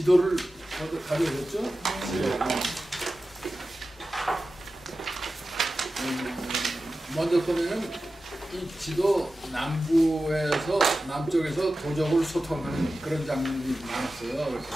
지도를 가져- 가져오셨죠? 네. 음, 먼저 보면은 이 지도 남부에서 남쪽에서 도적을 소통하는 그런 장면이 많았어요. 이렇게.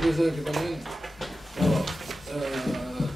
그래서 이렇게 보면 어, 어,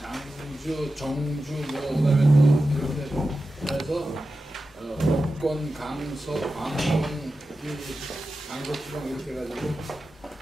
장주, 정주, 뭐 그다음에 또 이렇게 해서 어, 복권, 강서, 광동, 이 강서 지방 이렇게 해가지고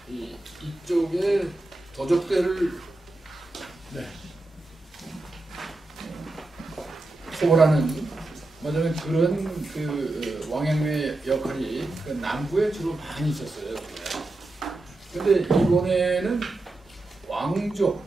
이 이쪽에 도적대를 네. 토벌하는 뭐냐면 그런 그 어, 왕양의 역할이 그 남부에 주로 많이 있었어요. 근데 이번에는 왕족,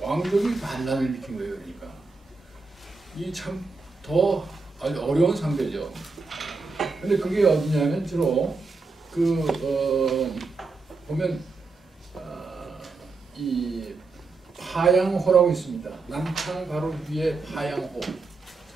왕족이 반란을 일으킨 거예요. 그러니까 이 참 더 어려운 상대죠. 근데 그게 어디냐면 주로 그 어, 보면 어, 이 파양호라고 있습니다. 남창 바로 위에 파양호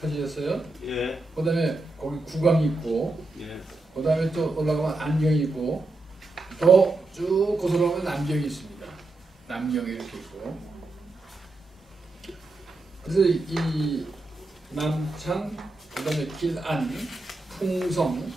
찾으셨어요? 예, 그다음에 거기 구강이 있고 예, 그다음에 또 올라가면 안경이 있고 더쭉 거슬러가면 남경이 있습니다. 남경이 이렇게 있고 그래서 이 남창 그다음에 길안 풍성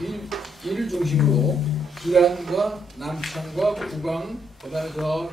이, 이를 중심으로 길안과 남창과 구강 그다음에 저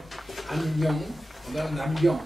안경 그다음에 남경.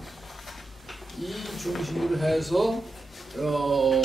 이 중심으로 해서 어,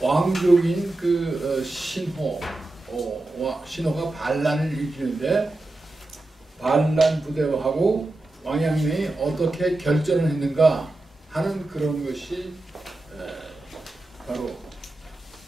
왕족인 그 어, 신호 어, 와, 신호가 반란을 일으키는데 반란 부대하고 왕양명이 어떻게 결전을 했는가 하는 그런 것이 에, 바로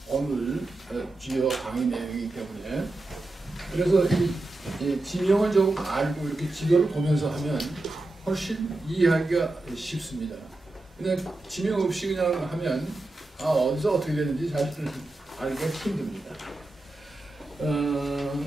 오늘 어, 주요 강의 내용이기 때문에 그래서 이, 이 지명을 조금 알고 이렇게 지도를 보면서 하면 훨씬 이해하기가 쉽습니다. 근데 지명 없이 그냥 하면 아 어디서 어떻게 되는지 사실은 알기가 힘듭니다. 어,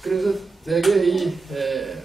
그래서 대개 이 에,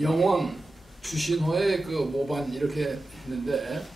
영왕 주신호의 그 모반 이렇게 했는데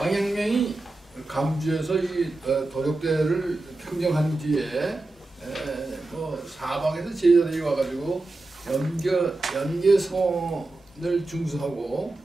왕양명이 감주에서 이 어, 도적대를 평정한 뒤에 에, 뭐 사방에서 제자들이 와가지고 연계 연계선을 중수하고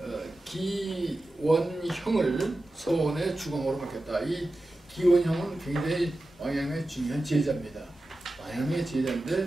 어, 기원형을 서원의 주공으로 맡겼다. 이 기원형은 굉장히 왕양의 중요한 제자입니다. 왕양의 제자인데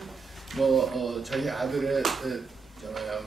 뭐 어, 자기 아들의 에, 저 뭐야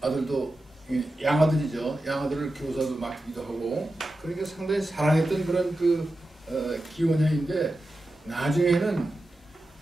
아들도 이 양아들이죠. 양아들을 교사도 맡기도 하고 그러니까 상당히 사랑했던 그런 그 어, 기원형인데 나중에는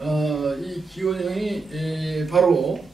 어, 이 기원형이 에, 바로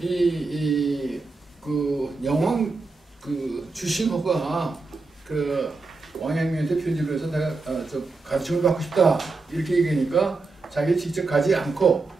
이, 이 그 영왕 그 주신호가 그 왕양면한테 편집을 해서 내가 어, 저 가르침을 받고 싶다 이렇게 얘기하니까 자기 직접 가지 않고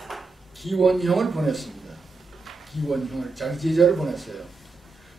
기원형을 보냈습니다. 기원형을 자기 제자를 보냈어요.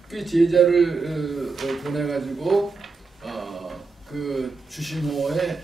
그 제자를 어, 어, 보내가지고 어, 그 주신호의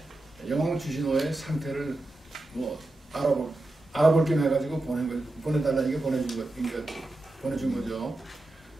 영왕 주신호의 상태를 뭐 알아볼 알아볼 겸 해가지고 보낸 거 보내달라니까 보내준 거 그러니까 보내준 거죠.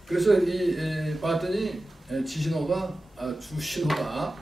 그래서 이 에, 봤더니 에, 지신호가 아, 주신호가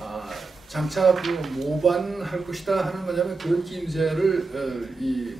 아, 장차 그 모반할 것이다 하는 거냐면 그런 김새를 어, 이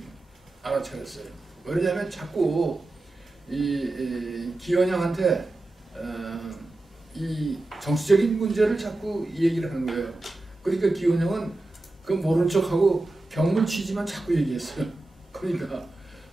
알아차렸어요. 왜냐하면 자꾸 이, 이 기현양한테 어, 이 정치적인 문제를 자꾸 얘기를 하는 거예요. 그러니까 기현양은 그 모른 척하고 병물 취지만 자꾸 얘기했어요. 그러니까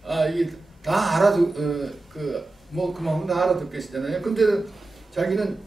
아 이게 다 알아듣 어, 그뭐 그만큼 다 알아듣겠잖아요. 근데 자기는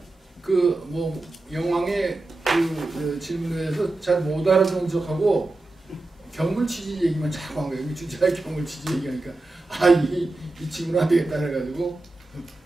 그 뭐 영왕의 그 어, 질문에서 잘 못 알아듣는 척하고 경물 취지 얘기만 자꾸 한 거예요. 주자의 경물 취지 얘기하니까 아이 이 친구는 안 되겠다 해가지고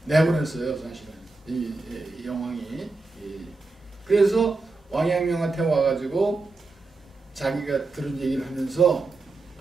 내보냈어요 사실은 이, 이 영왕이 이, 그래서 왕양명한테 와가지고 자기가 들은 얘기를 하면서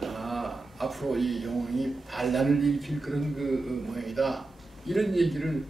아 앞으로 이 영왕이 반란을 일으킬 그런 그 어, 모양이다 이런 얘기를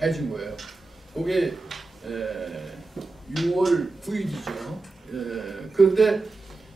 해준 거예요. 그게 에, 6월 9일이죠. 에, 그런데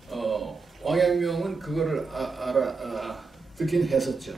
어, 왕양명은 그거를 아, 알아 아, 듣긴 했었죠.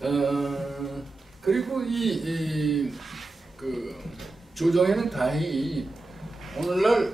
어, 그리고 이그 조정에는 다행히 오늘날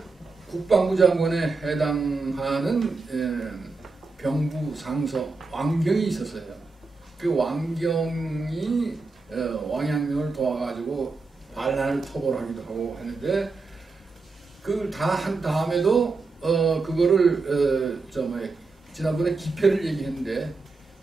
국방부 장관에 해당하는 에, 병부 상서 왕경이 있었어요. 그 왕경이 어, 왕양명을 도와가지고 반란을 토벌하기도 하고 했는데 그걸 다 한 다음에도 어 그거를 어, 저 뭐야 지난번에 기패를 얘기했는데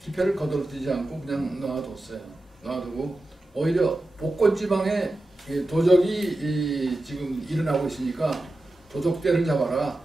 기패를 거들뜨지 않고 그냥 놔뒀어요. 놔두고 오히려 복권 지방에 이 도적이 이 지금 일어나고 있으니까 도적대를 잡아라.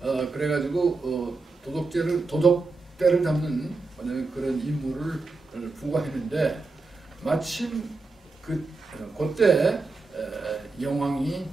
어 그래가지고 어 도적죄를 도적대를 잡는 그런 임무를 부과했는데 마침 그 그때 에, 영왕이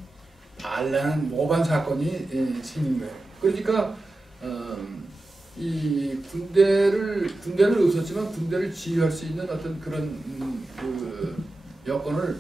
반란 모반 사건이 에, 생긴 거예요. 그러니까 어, 이 군대를 군대는 없었지만 군대를 지휘할 수 있는 어떤 그런 음, 그 여건을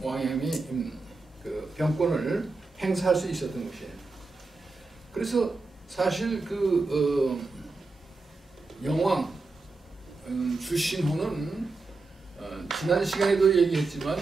왕양이 음, 그 병권을 행사할 수 있었던 것이에요. 그래서 사실 그 어, 영왕 음, 주신호는 어, 지난 시간에도 얘기했지만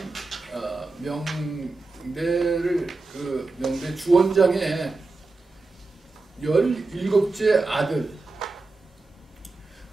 어, 명대를 그 명대 주원장의 17째 아들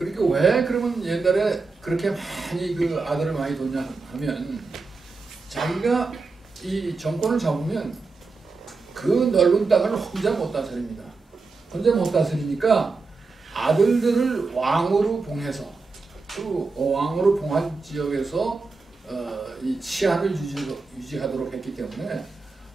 그러니까 왜 그러면 옛날에 그렇게 많이 그 아들을 많이 뒀냐 하면 자기가 이 정권을 잡으면 그 넓은 땅을 혼자 못 다스립니다. 혼자 못 다스리니까 아들들을 왕으로 봉해서 그 왕으로 봉한 지역에서 어, 이 치안을 유지, 유지하도록 했기 때문에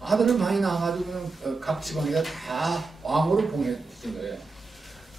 아들을 많이 낳아가지고 그냥 어, 각 지방에다 다 왕으로 봉해진 거예요.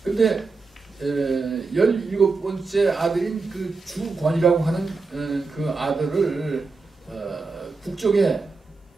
근데 에, 17번째 아들인 그 주권이라고 하는 에, 그 아들을 어, 북쪽에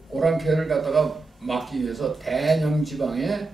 오랑캐를 갖다가 막기 위해서 대령 지방에 에,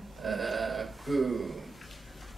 그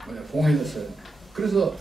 뭐냐 봉해졌어요. 그래서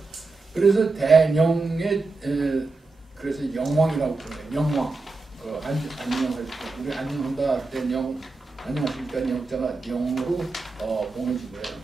그래서 대령의 에, 그래서 영왕이라고 부르요 영왕. 그 안, 안녕할 때 우리 안녕한다 할 때 영 안녕하십니까 영자가 영으로 어, 봉해진 거예요.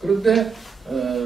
그런데 어,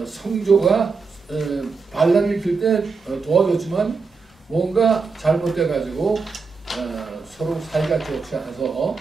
성조가 어, 반란을 일으킬 때 어, 도와줬지만 뭔가 잘못돼 가지고 어, 서로 사이가 좋지 않아서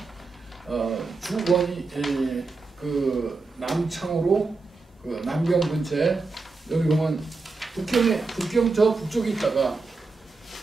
어, 주권이 에, 그 남창으로 그 남경 근처에 여기 보면 북경에 북경 저 북쪽에 있다가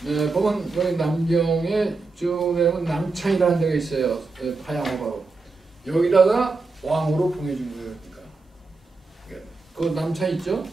네, 보면 여기 남경에 쭉 내면 남창이라는 데가 있어요. 예, 파양호 바로 여기다가 왕으로 봉해준 거예요. 그 남창 있죠?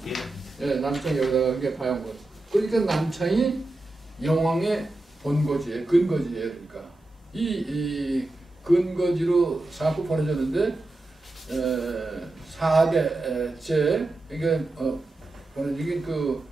예, 남창 여기다가 이게 파양호. 그러니까 남창이 영왕의 본거지예요. 근거지예요. 그러니까 이, 이 근거지로 사고 벌어졌는데 에, 4대째 그러니까 어, 이게 그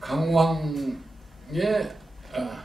강왕의 아,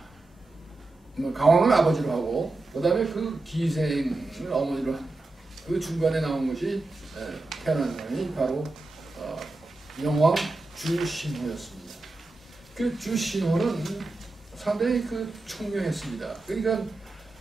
뭐 강왕을 아버지로 하고 그다음에 그 기생을 어머니로 한 그 중간에 나온 것이 에, 태어난 사람이 바로 어, 영왕 주신호였습니다. 그 주신호는 상당히 그 총명했습니다. 그러니까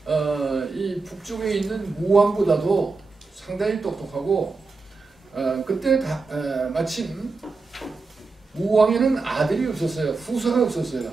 어, 이 북쪽에 있는 무왕보다도 상당히 똑똑하고 어, 그때 다, 에, 마침 무왕에는 아들이 없었어요. 후사가 없었어요.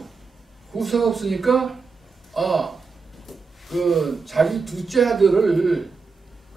후사가 없으니까 아 그 자기 둘째 아들을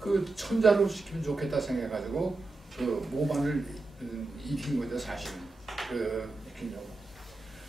그 천자로 시키면 좋겠다 생각해가지고 그 모반을 음, 입힌 거죠 사실은 그 입힌다고.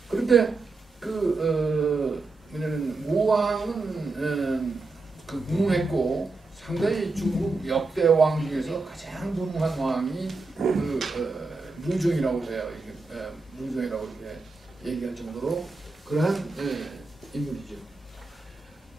그런데 그 어, 뭐냐면 무왕은 음, 그 무능했고 상당히 중국 역대 왕 중에서 가장 무능한 왕이 그 어, 무종이라고 해요. 에, 무종이라고 이렇게 얘기할 정도로 그러한 예, 인물이죠.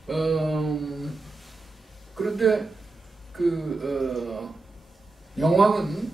어, 그런데 그 어, 영왕은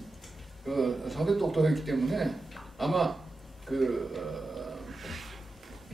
그 상당히 똑똑했기 때문에 아마 그 어,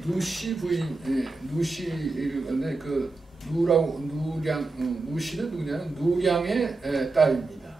누시 부인 예, 누시를 건데 그 누라고 누량 음, 누시는 누구냐면 누량의 에, 딸입니다.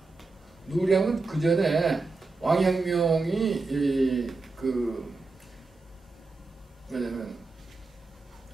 누량은 그 전에 왕양명이 이, 그 왜냐면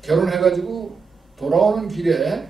결혼해가지고 돌아오는 길에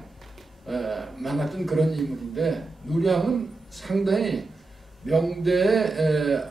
에, 만났던 그런 인물인데 누량은 상당히 명대의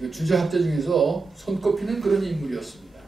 그 주자학자 중에서 손꼽히는 그런 인물이었습니다.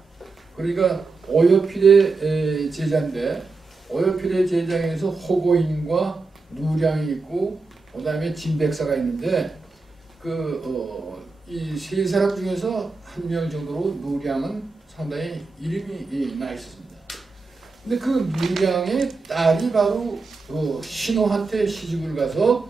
그러니까 오여필의 제자인데 오여필의 제자에서 호고인과 누량이 있고 그 다음에 진백사가 있는데 그이세 사람 중에서 한 명 정도로 노량은 상당히 이름이 예, 나 있었습니다. 근데 그 노량의 딸이 바로 어, 신호한테 시집을 가서 에,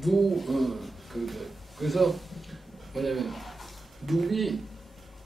누 어, 그, 그, 그래서 뭐냐면 누비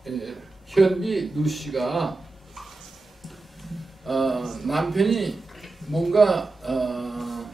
에, 현비 누 씨가 어, 남편이 뭔가 어,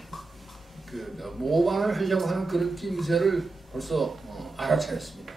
그 모방을 하려고 하는 그런 낌새를 벌써 어, 알아차렸습니다.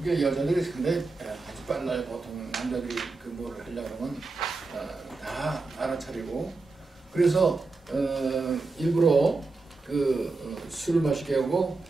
이게 여자들이 상당히 에, 아주 빨라요. 보통 남자들이 그 뭐를 하려고 하면 어, 다 알아차리고 그래서 어, 일부러 그 어, 술을 마시게 하고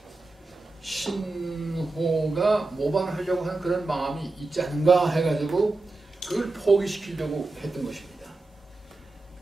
신호가 모방하려고 하는 그런 마음이 있지 않은가 해가지고 그걸 포기시키려고 했던 것입니다.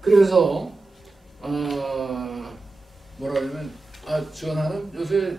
그래서 어, 뭐라 그러면 아 전하는 요새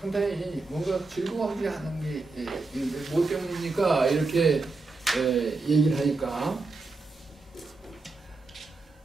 상당히 뭔가 즐거워하지 않은 게 예, 있는데 뭐 때문입니까? 이렇게 예, 얘기를 하니까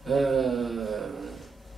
어,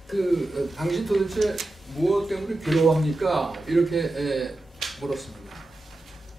그 어, 당신 도대체 무엇 때문에 괴로워합니까? 이렇게 에, 물었습니다.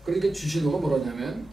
그러니까 주신호가 뭐라냐면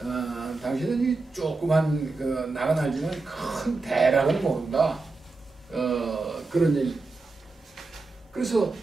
어, 당신은 이 조그만 그 나가 날지만 큰 대락을 모른다. 어, 그런 얘기. 그래서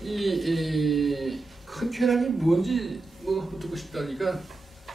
이큰 쾌락이 뭔지 뭐 듣고 싶다니까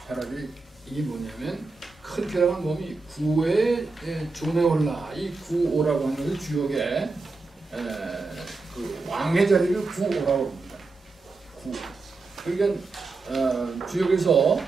차라리 이게 뭐냐면 큰 쾌락은 몸이 구호의 예, 존에 올라 이 구호라고 하는 것은 주역에 에, 그 왕의 자리를 구호라고 합니다. 구. 그러니까 어, 주역에서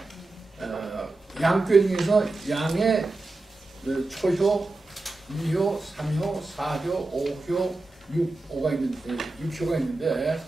어, 양괴 중에서 양의 그 초효, 이효, 삼효, 사효, 오효, 육호가 있는데 육효가 있는데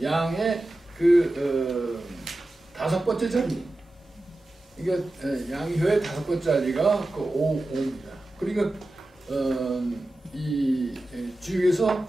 양의 그 어, 다섯 번째 자리 이게 에, 양효의 다섯 번째 자리가 그 오, 오입니다. 그러니까 어, 이 에, 주역에서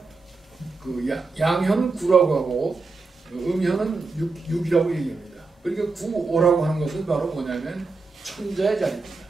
그 양, 양효는 구라고 하고 그 음효는 육, 육이라고 얘기합니다. 그러니까 구오라고 하는 것은 바로 뭐냐면 천자의 자리입니다.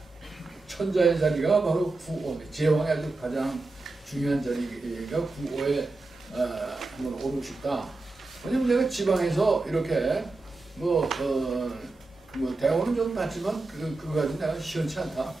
천자의 자리가 바로 구오, 제왕의 아주 가장 중요한 자리가 구오에 어, 한번 오르고 싶다. 왜냐면 내가 지방에서 이렇게 뭐, 어, 뭐 대우는 좀 받지만 그, 그거 가지고 내가 시원치 않다.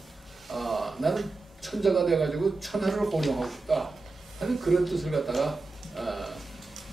아, 나는 천자가 돼가지고 천하를 호령하고 싶다. 하는 그런 뜻을 갖다가 아,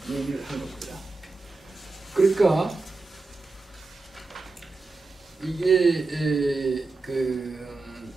얘기를 하는 겁니다. 그러니까 이게 에, 그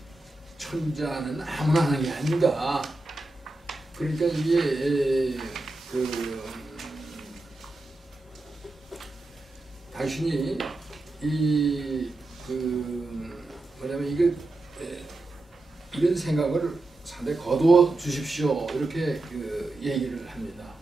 천자는 아무나 하는 게 아닌가. 그러니까 이게 에, 그 당신이 이그 뭐냐면 이게 에, 이런 생각을 상당히 거두어 주십시오 이렇게 그 얘기를 합니다.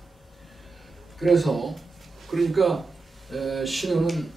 그래서 그러니까 에, 신우는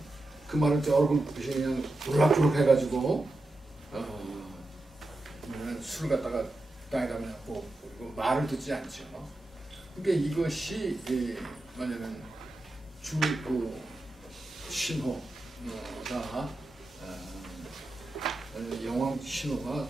그 말을 조금 그냥 부락부락 해가지고 어, 술 갖다가 땅에다 놓고 그리고 말을 듣지 않죠. 그러니까 이것이 이 뭐냐면 주그 신호가 어, 영왕 신호가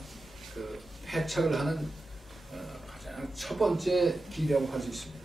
그 패착을 하는 어, 가장 첫 번째 길이라고 할 수 있습니다.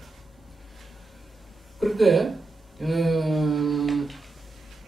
그런데 어,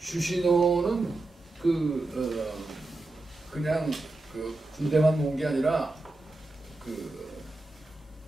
주신호는 그 어, 그냥 그 군대만 모은 게 아니라 그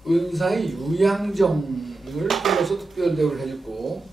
은사의 유양정을 끌어서 특별대우를 해줬고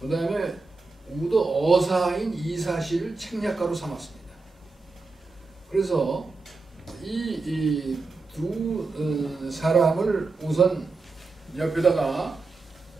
그 다음에 우도 어사인 이사시를 책략가로 삼았습니다. 그래서 이두 어, 사람을 우선 옆에다가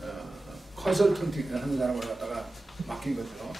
어, 컨설턴팅 하는 사람을 갖다가 맡긴 거죠.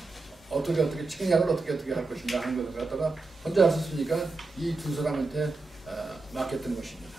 어떻게 어떻게 책략을 어떻게 어떻게 할 것인가 하는 것을 갖다가 혼자 하셨으니까 이 두 사람한테 어, 맡겼던 것입니다.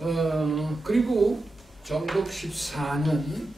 어, 그리고 정독 14년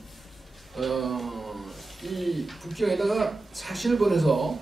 어, 이 북경에다가 사신을 보내서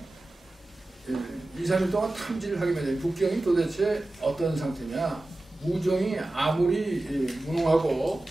2, 3일 동안 탐지를 하게 되면 북경이 도대체 어떤 상태냐 무종이 아무리 무능하고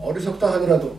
어리석다 하더라도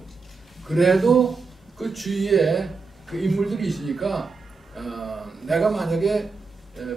그래도 그 주위에 그 인물들이 있으니까 어, 내가 만약에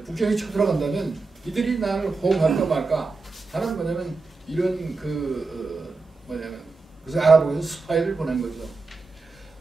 북경이 쳐들어간다면 이들이 나를 호응할까 말까 하는 뭐냐면 이런 그 어, 뭐냐면 그래서 알아보기 위해서 스파이를 보낸 거죠.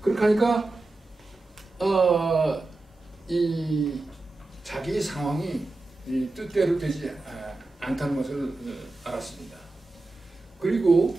그렇게 하니까 어, 이 자기 상황이 이 뜻대로 되지 아, 않다는 것을 어, 알았습니다. 그리고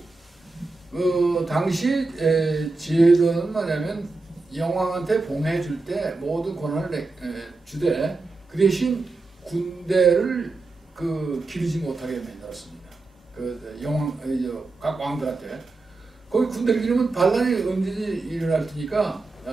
어, 당시 에, 제도는 뭐냐면 영왕한테 봉해 줄 때 모든 권한을 주되 그 대신 군대를 그 기르지 못하게 만들었습니다. 그 영왕 어, 저, 각 왕들한테 거기 군대를 기르면 반란이 언제든지 일어날 테니까 어,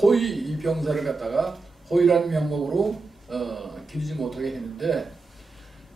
호위 이 병사를 갖다가 호위라는 명목으로 어, 기르지 못하게 했는데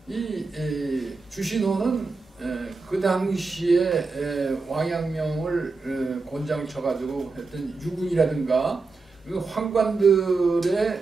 이 에, 주신호는 에, 그 당시에 에, 왕양명을 에, 권장을 쳐가지고 했던 유군이라든가 그 황관들의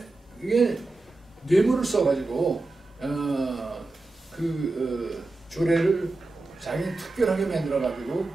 뇌물을 써가지고 어, 그 어, 조례를 자기 특별하게 만들어가지고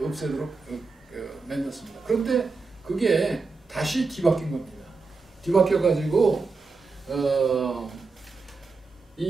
없애도록 어, 어, 만들었습니다. 그런데 그게 다시 뒤바뀐 겁니다. 뒤바뀌어가지고 어, 이,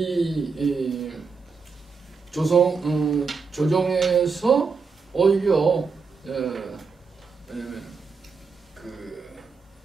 이 조성 음, 조정에서 오히려 어, 그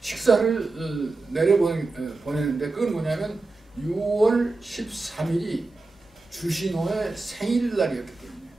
식사를 어, 내려보내 어, 보내는데 그건 뭐냐면 6월 13일이 주신호의 생일날이었기 때문에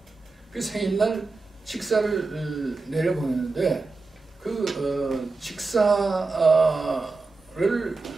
그 생일날 식사를 어, 내려보내는데 그 어, 식사를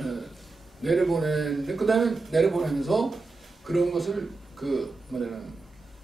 어, 내려보내는데 그 다음에 내려보내면서 그런 것을 그 뭐냐면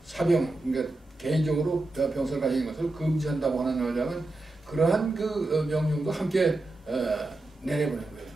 사병 그러니까 개인적으로 병사를 가진 것을 금지한다고 하는 말하자면 그러한 그 어, 명령도 함께 어, 내려보낸 거예요.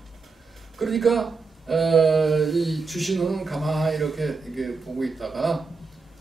그러니까 어, 이 주신호는 가만히 이렇게, 이렇게 보고 있다가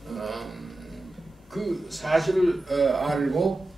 음, 그 사실을 어, 알고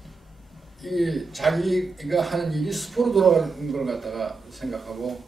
이 자기가 하는 일이 스포로 돌아가는 걸 갖다가 생각하고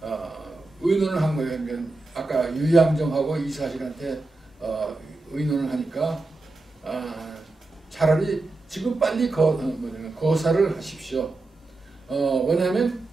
어, 의논을 한 거예요. 아까 유양정하고 이사실한테 어, 의논을 하니까 아, 차라리 지금 빨리 거, 어, 뭐냐면 거사를 하십시오. 어, 왜냐하면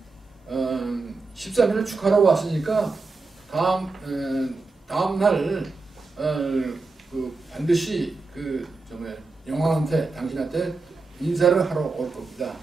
어, 13일을 축하하러 왔으니까 다음 어, 다음 날 어, 그 반드시 그 영왕한테 당신한테 인사를 하러 올 겁니다.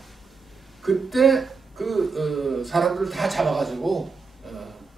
그때 그 어, 사람들을 다 잡아가지고 어,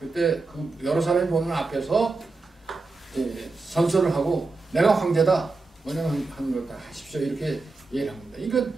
그때 그 여러 사람이 보는 앞에서 예, 선서를 하고 내가 황제다 뭐냐면 하는 걸다 하십시오 이렇게 얘기를 합니다. 이건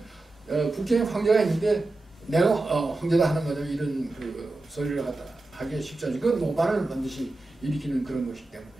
어, 북경에 황제가 있는데 내가 어, 황제다 하는 거냐면 이런 그 소리를 갖다 하기 쉽지 않죠. 그건 노반을 반드시 일으키는 그런 것이기 때문에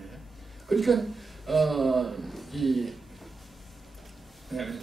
그러니까 어, 이 예,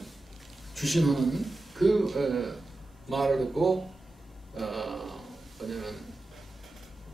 주신호는 그 어, 말을 듣고 어, 뭐냐면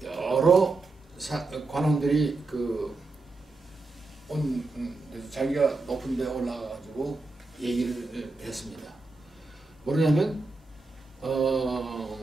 여러 사, 관원들이 그 온, 음, 자기가 높은 데 올라가가지고 얘기를 했습니다. 뭐냐면, 어,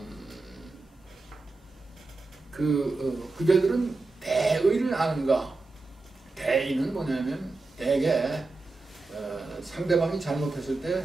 그, 어, 그대들은 대의를 아는가? 대의는 뭐냐면, 대개, 어, 상대방이 잘못했을 때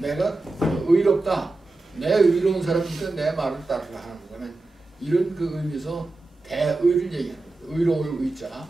내가 의롭다. 내 의로운 사람이니까 내 말을 따르라 하는 거는 이런 그 의미에서 대의를 얘기하는 거예요. 의로울 의자.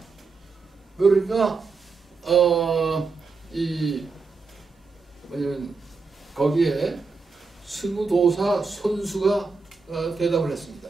그러니까 어, 이, 뭐냐면, 거기에 승우도사 손수가 어, 대답을 했습니다.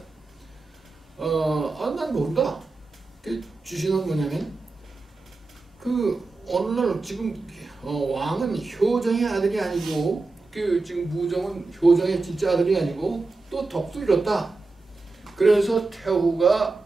어, 아, 난 모른다. 그 주시는 뭐냐면, 그, 오늘날 지금, 어, 왕은 효정의 아들이 아니고, 그, 지금 무정은 효정의 진짜 아들이 아니고, 또 덕도 잃었다. 그래서 태후가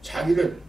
자기를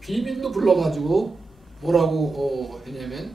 비밀로 불러가지고, 뭐라고 어, 했냐면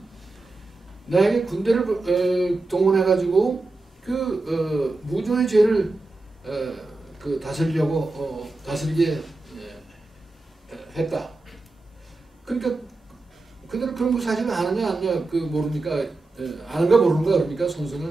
나에게 군대를 어, 동원해가지고 그 어, 무정의 죄를 어, 그 다스리려고 어, 다스리게 예, 했다. 그러니까 그들은 그런 거 사실 아느냐 아느냐 그 모르니까 예, 아는가 모르는가 그러니까 선수는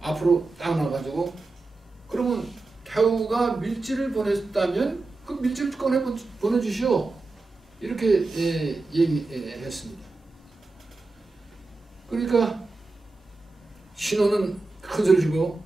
앞으로 딱 나가지고 그러면 태우가 밀지를 보냈다면 그 밀지를 꺼내 보내주시오. 이렇게 예, 얘기했습니다. 그러니까 신호는 큰 소리 치고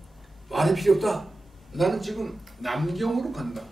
말이 필요 없다. 나는 지금 남경으로 간다.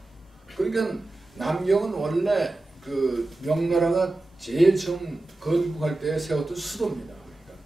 그러니까 남경은 원래 그 명나라가 제일 처음 건국할 때 세웠던 수도입니다. 그러니까,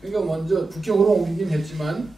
그러니까 먼저 북경으로 옮기긴 했지만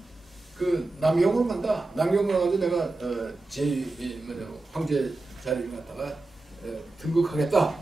그 남경으로 간다. 남경으로 가서 내가 어, 제 뭐냐 황제 자리를 갖다가 어, 등극하겠다.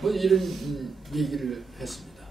뭐 이런 음, 얘기를 했습니다.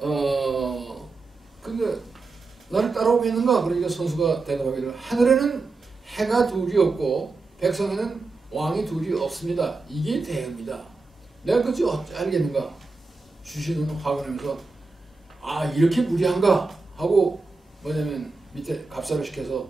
어 근데 나를 따라오겠는가? 그러니까 선수가 대답하기를 하늘에는 해가 둘이 없고 백성에는 왕이 둘이 없습니다. 이게 대입니다. 내가 그지 어찌 알겠는가? 주시는 화가 나면서 아 이렇게 무리한가? 하고 뭐냐면 밑에 갑사를 시켜서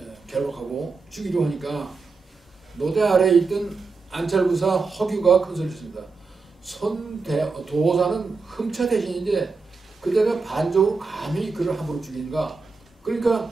예, 괴롭하고 죽이려 하니까 노대 아래에 있던 안찰부사 허규가 큰 소리를 습니다 손대 도사는 흠차 대신인데 그대가 반적으로 감히 그를 함부로 죽이는가? 그러니까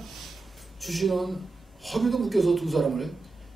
주신은 허비도 묶여서 두 사람을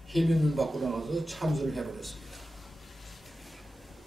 해면문 밖으로 나가서 참수를 해버렸습니다.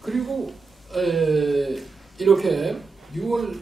그리고 에, 이렇게 6월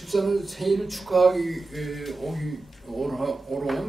13일 생일을 축하하기 에, 오기 오러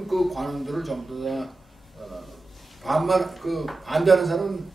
그 관원들을 전부 다 어, 반말 그 반대하는 사람은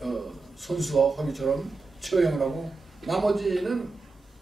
어, 손수와 허비처럼 처형을 하고 나머지는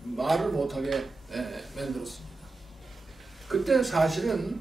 말을 못하게 예, 만들었습니다. 그때 사실은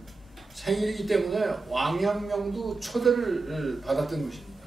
생일이기 때문에 왕양명도 초대를 받았던 것입니다.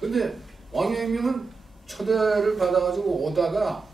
근데 왕양명은 초대를 받아가지고 오다가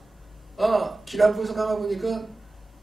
아, 길 앞에서 가보니까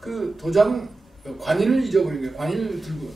그 도장 관인을 잊어버린 거예요. 관인을 들고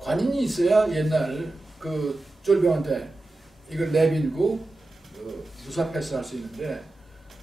관인이 있어야 옛날 그 쫄병한테 이걸 내밀고 어, 무사 패스할 수 있는데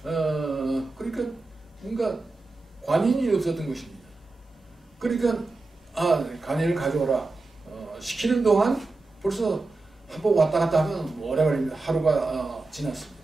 어 그러니까 뭔가 관인이 없었던 것입니다. 그러니까 아 관인을 가져오라 어, 시키는 동안 벌써 한 번 왔다 갔다 하면 오래 걸립니다. 하루가 어, 지났습니다.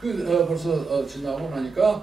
그 어, 벌써 어, 지나고 나니까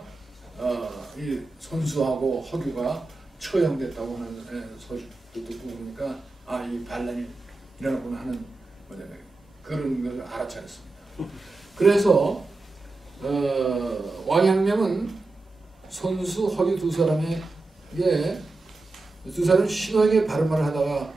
어, 이 손수하고 허규가 처형됐다고 하는 예, 소식도 듣고 그러니까 아 이 반란이 일어나구나 하는 그런 것을 알아차렸습니다. 그래서 어, 왕양명은 손수, 허기 두 사람에게 두 사람 신호에게 바른 말을 하다가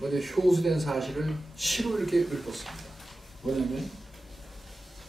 뭐냐 효수된 사실을 시로 이렇게 읊었습니다. 뭐냐면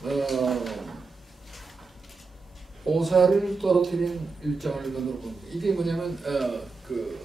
어, 오사를 떨어뜨린 일정을 눈으로 봅니다. 이게 뭐냐면 어, 그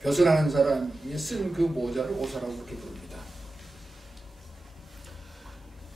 벼슬하는 사람이 쓴 그 모자를 오사라고 그렇게 부릅니다.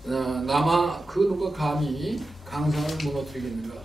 어, 남아 그 누가 감히 강상을 무너뜨리겠는가?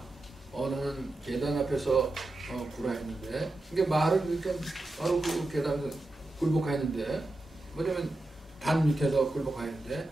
어느는 계단 앞에서 어, 불화했는데 이게 말을 이렇게 바로 그 계단 굴복하였는데 뭐냐면 단 밑에서 굴복하였는데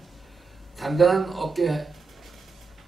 단단한 어깨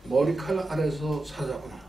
머리칼 아래서 사라졌구나.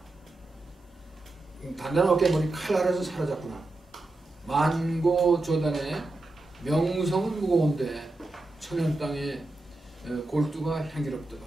음, 단단한 어깨 머리 칼 아래서 사라졌구나. 만고 조단에 명성은 무거운데 천연 어, 골두가 향기롭더라.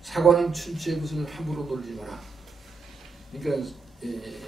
사과는 춘추의 붓을 함부로 놀지 마라. 그러니까 예,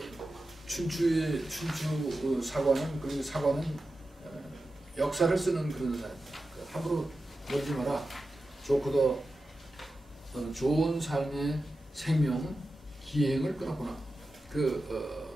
춘추의 춘추 그 사관은 그 사관은 어, 역사를 쓰는 그런 사람입니다. 그 함부로 놀지 마라. 좋고도 어, 좋은 삶의 생명 기행을 끊었구나. 그 어,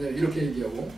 이렇게 얘기하고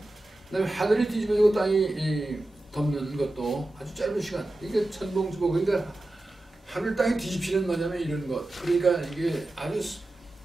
그다음에 하늘이 뒤집어지고 땅이 덮는 것도 아주 짧은 시간. 이게 천봉주보 그러니까 하늘 땅이 뒤집히는 뭐냐면 이런 것. 그러니까 이게 아주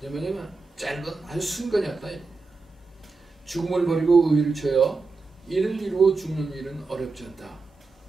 뭐냐면 짧은 아주 순간이었다. 죽음을 버리고 의를 쳐여 이를 이루어 죽는 일은 어렵지 않다.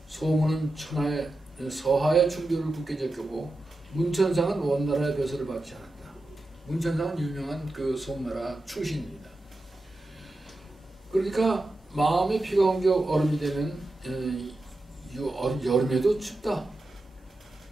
소문은 천하의 서하의 충돌을 굳게 적고 문천상은 원나라의 벼슬을 받지 않았다. 문천상은 유명한 그 송나라 충신입니다. 그러니까 마음의 피가 옮겨 얼음이 되면 여름에도 춥다.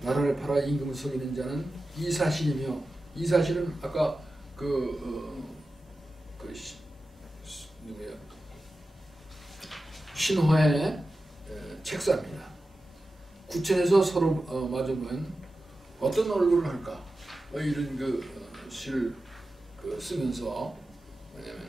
나라를 팔아 임금을 속이는 자는 이 사실이며 이 사실은 아까 그, 어, 그 시, 누구야 신화의 책사입니다. 구천에서 서로 어, 마주보면 어떤 얼굴을 할까? 뭐 이런 그 어, 시를 그 쓰면서 왜냐면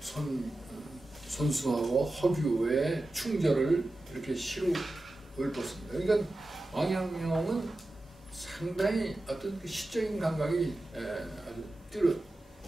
손 어, 손수하고 허규의 충절을 이렇게 시로 읊었습니다. 그러니까 왕양명은 상당히 어떤 그 시적인 감각이 아주 뛰어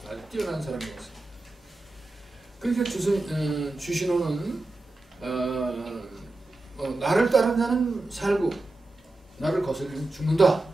아주 뛰어난 사람이었습니다. 그러니까 주신, 어, 주신호는 어, 어, 나를 따른 자는 살고 나를 거스르면 죽는다.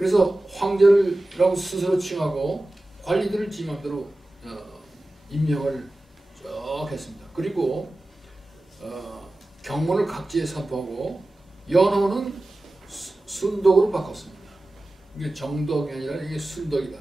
그래서 황제라고 스스로 칭하고 관리들을 지 맘대로 어, 임명을 쭉 했습니다. 그리고 어, 경문을 각지에 선포하고 연호는 수- 순덕으로 바꿨습니다. 이게 정덕이 아니라 이게 순덕이다.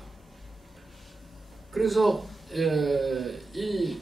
그래서 에, 이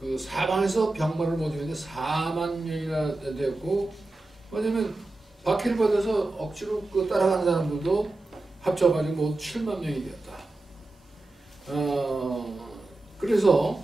그 사방에서 병마를 모집했는데 4만 명이나 되었고 왜냐면 박해를 받아서 억지로 그 따라간 사람들도 합쳐가지고 모두 7만 명이 되었다. 어, 그래서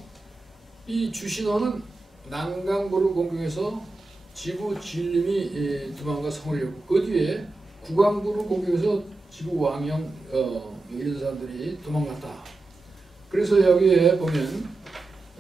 이 주신호는 난강부를 공격해서 지부 진림이 예, 두만과 성을 이뤘고 그 뒤에 국왕부를 공격해서 지부 왕영 어, 이런 사람들이 도망갔다. 그래서 여기에 보면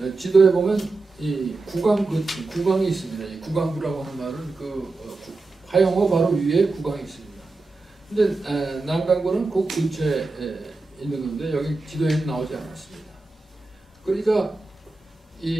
어, 지도에 보면 이 국왕 그 국왕이 있습니다. 이 국왕부라고 하는 말은 그 어, 구- 화영호 바로 위에 국왕이 있습니다. 근데 에, 남강부는 그 근처에 에, 있는 건데 여기 지도에 나오지 않았습니다. 그러니까 이,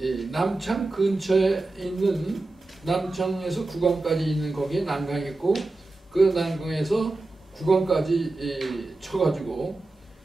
이 남창 근처에 있는 남창에서 구강까지 있는 거기에 난강이 있고 그 난강에서 구강까지 이, 쳐가지고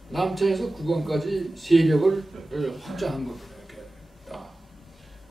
남창에서 구강까지 세력을 확장한 겁니다.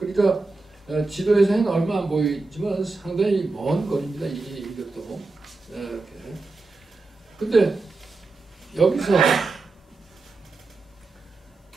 그러니까 어, 지도에서는 얼마 안 보이지만 상당히 먼 거리입니다. 이, 이것도 어, 이렇게. 근데 여기서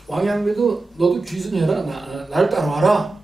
왕양미도 너도 귀순해라 나, 날 따라와라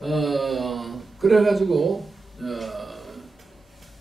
어 그래가지고 어,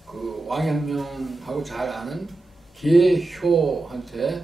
그 왕양명하고 잘 아는 계효한테 에,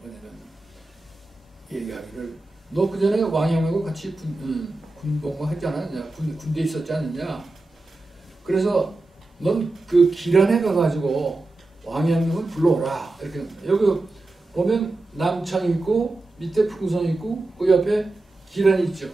뭐냐면 얘기하기를 너 그전에 왕양하고 같이 군, 음, 군복무 했지 않았냐 군, 군대 있었지 않느냐 그래서 넌 그 기란에 가가지고 왕양명을 불러오라 이렇게 합니다. 여기 보면 남창 있고 밑에 풍선 있고 그 옆에 기란 있죠.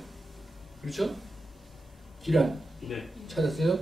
그렇죠? 기란 네. 찾았어요?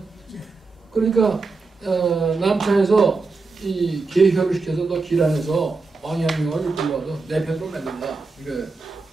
그러니까 어, 남창에서 이 계획을 시켜서 너 기란에서 왕양명을 불러서 내 편으로 만든다. 이게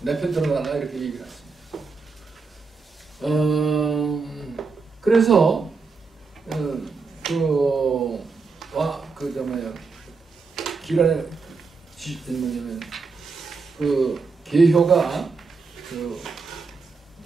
내 편 들어가라 이렇게 얘기를 했습니다. 어, 그래서 어, 그 와 그 저 뭐야 기란에 지 뭐냐면 그 계효가 그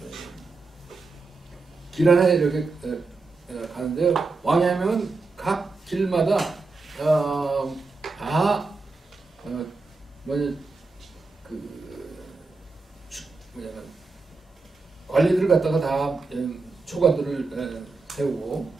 어, 기란에 이렇게 가는데 왕양명은 각 길마다 어, 다 어, 뭐냐 그 추- 뭐냐면 관리들을 갖다가 다 음, 초관들을 에, 세우고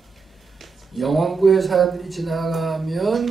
영왕부의 사람들이 지나가면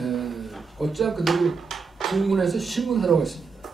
에, 곧장 그들을 국문에서 신문하라고 했습니다.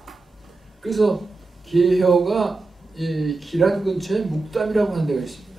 그래서 계효가 이 기란 근처에 묵담이라고 하는 데가 있습니다.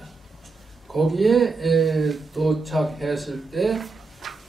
거기에 에, 도착했을 때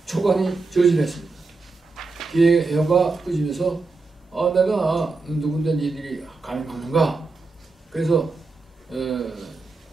초관이 저질했습니다. 계효가 끄집면서 어, 내가 누군데 니들이 감히 막는가? 그래서 어,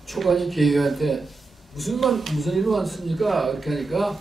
초관이 계효한테 무슨 말 무슨 일로 왔습니까? 이렇게 하니까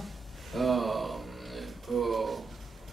어, 그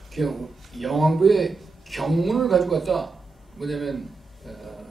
경- 영왕부의 경문을 가지고 왔다. 뭐냐면 어,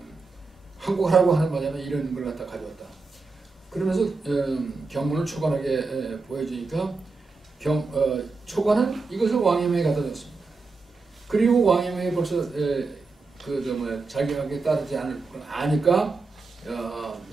항복하라고 하는 뭐냐면 이런 걸 갖다 가져왔다. 그러면서 어, 경문을 초관에게 에, 보여주니까 경, 어, 초관은 이것을 왕임에 갖다 줬습니다. 그리고 왕임에 벌써 그저 뭐야 자기에게 따르지 않을 걸 아니까 어,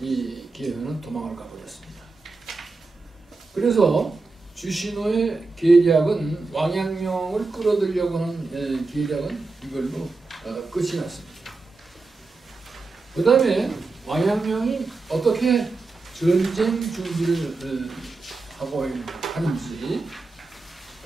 이 기회는 도망을 가버렸습니다. 그래서 주신호의 계략은 왕양명을 끌어들려고 하는 에, 계략은 이걸로 어, 끝이 났습니다. 그 다음에 왕양명이 어떻게 전쟁 준비를 어, 하고 하는지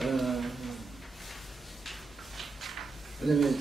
어, 왜냐면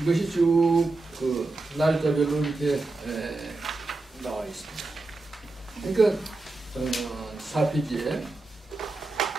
이것이 쭉 그 날짜별로 이렇게 에, 나와 있습니다. 그러니까 어, 4페이지에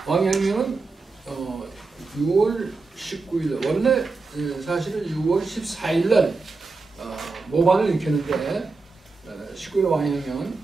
왕양명은 어, 6월 19일 원래 에, 사실은 6월 14일 날 어, 모반을 익혔는데 어, 19일 왕양명은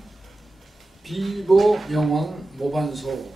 비보 영왕 모반소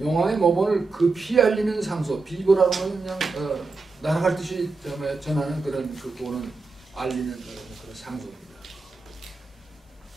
영왕의 모반을 급히 알리는 상소 비보라고 하면 그냥 어, 날아갈 듯이 저 뭐야, 전하는 그런 그 보는 알리는 그런, 그런 상소입니다.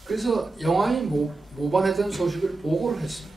그래서 영왕이 모, 모반했던 소식을 보고를 했습니다.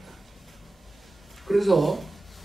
그래서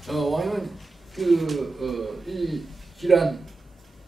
어, 왕은 그이 기란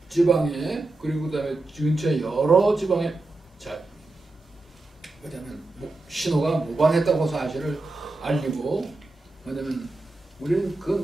지방에 그리고 그다음에 근처 여러 지방에 자 뭐냐면 뭐 신호가 모방했다고 사실을 알리고 뭐냐면 우리는 그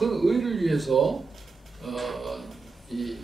큰 의를 위해서 어 이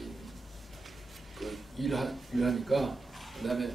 그 일하, 일하니까 그 다음에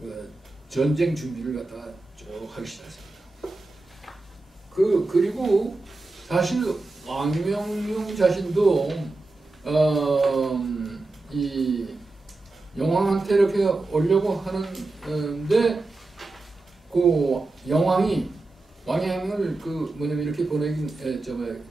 그 전쟁 준비를 갖다가 쭉 하기 시작했습니다. 그 그리고 사실 왕명용 자신도 어 이 영왕한테 이렇게 오려고 하는데 그 영왕이 왕양을 그 뭐냐면 이렇게 보내긴 에,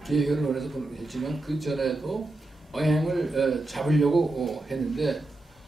계획을 원해서 보냈지만 그 전에도 왕양을 에, 잡으려고 어, 했는데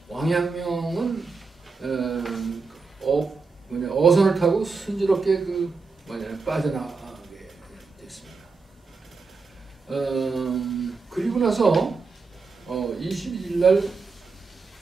왕양명은 어, 어 뭐냐 어선을 타고 순조롭게 그 뭐냐 빠져나가게 됐습니다. 어, 그리고 나서 어, 22일 날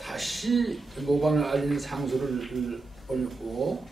다시 모반을 알리는 상소를 올렸고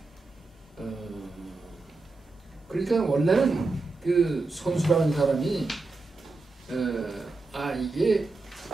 어, 그러니까 원래는 그 손수라는 사람이 어, 아 이게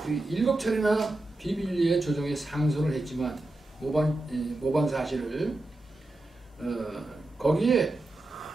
그 일곱 차례나 비빌리의 조정에 상소를 했지만 모반 에, 모반 사실을 어, 거기에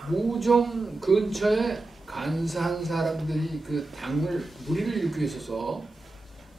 무정 근처에 간사한 사람들이 그 당을 무리를 일으키고 있어서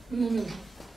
왜냐면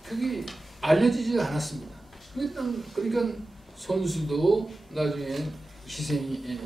그게 알려지지 않았습니다. 그러니까, 그러니까 선수도 나중에 희생이 에,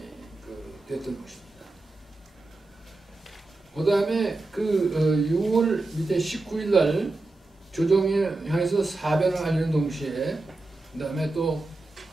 그 됐던 것입니다. 그 다음에 그 어, 6월 밑에 19일 날 조정에 향해서 사변을 알리는 동시에 그 다음에 또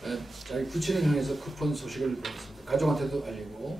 에, 자기 부친을 향해서 급한 소식을 보냈습니다. 가족한테도 알리고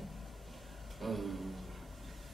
어,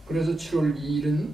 그래서 7월 2일은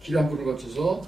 기란부를 거쳐서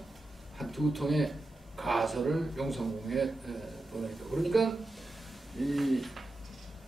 한 두 통의 가설을 용성공에 에, 보내니까 그러니까 이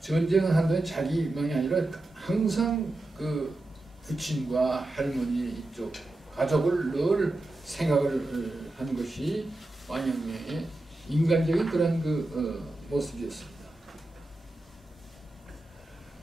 전쟁을 한다면 자기만이 아니라 항상 그 부친과 할머니 이쪽 가족을 늘 생각을 하는 것이 왕영명의 인간적인 그런 그 어, 모습이었습니다.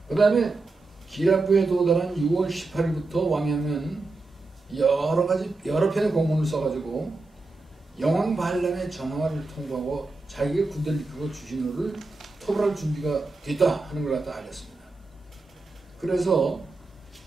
그 다음에 기란부에 도달한 6월 18일부터 왕양은 여러 가지 여러 편의 공문을 써가지고 영왕 반란의 정황을 통보하고 자기의 군대를 이끌고 주신호를 토벌할 준비가 됐다 하는 걸 갖다 알렸습니다. 그래서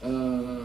어,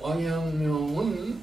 왕양명은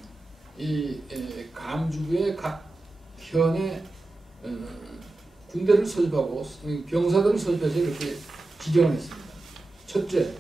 이 에, 감주의 각 어, 군대를 소집하고 병사들을 소집해서 이렇게 지정을 했습니다. 첫째,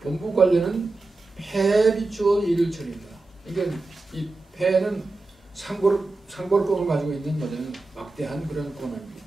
본부 관련은 폐 비추어 일을 처리한다. 그러니까 이 폐는 상고를 상고권을 가지고 있는 뭐냐면 막대한 그런 권한입니다.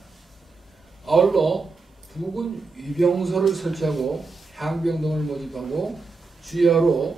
아울러 부군 위병소를 설치하고 향병 등을 모집하고 주야로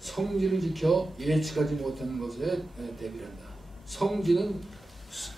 성지를 지켜 예측하지 못하는 것에 대비한다. 성지는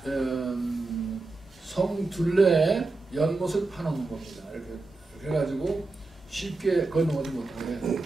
음, 성 둘레에 연못을 파놓는 겁니다. 이렇게 그래가지고 쉽게 건너오지 못하게 그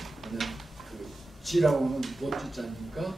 지라고는 못 짓지 않습니까?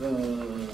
어,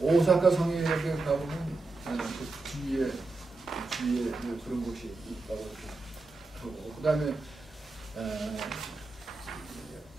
오사카 성에 이렇게 가보면 그 주위에 주위에 그런 곳이 있다고 하고 그 다음에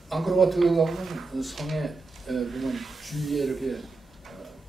앙코르와트 가보면 성에 보면 주위에 이렇게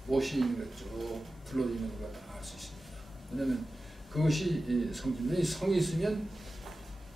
것으로 둘러져 있는 걸 알 수 있습니다. 왜냐하면 그것이 성지인데 성이 있으면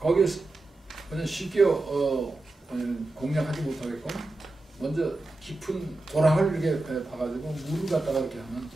거기에 그냥 쉽게 어, 공략하지 못하게끔 먼저 깊은 도랑을 이렇게 봐가지고 물을 갖다가 이렇게 하면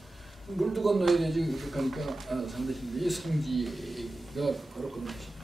물도 건너야 되지 그렇게 하니까 아, 상당히 이 성지가 바로 그런 것입니다.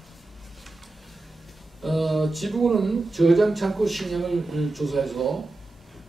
어, 지부는 저장 창고 식량을 조사해서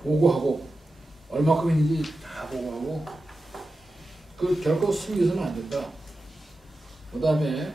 보고하고 얼마큼 있는지 다 보고 하고 그 결코 숨겨서는 안 된다. 그 다음에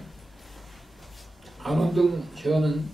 안원등 현은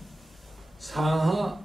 상하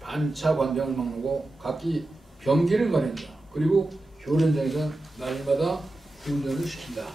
반차 관병을 막고 각기 병기를 마련다. 그리고 교련장에서 날마다 훈련을 시킨다.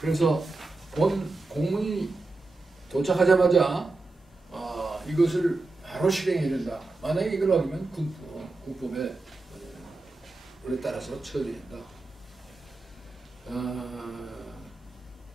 그래서 본 공문이 도착하자마자 어, 이것을 바로 실행해야 된다. 만약에 이걸 어기면 군법, 군법에 따라서 처리한다. 어,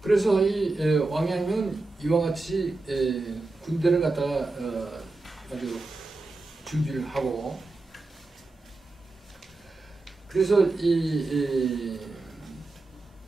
그래서 이 에, 왕양은 이와 같이 에, 군대를 갖다가 어, 아주 준비를 하고 그래서 이, 이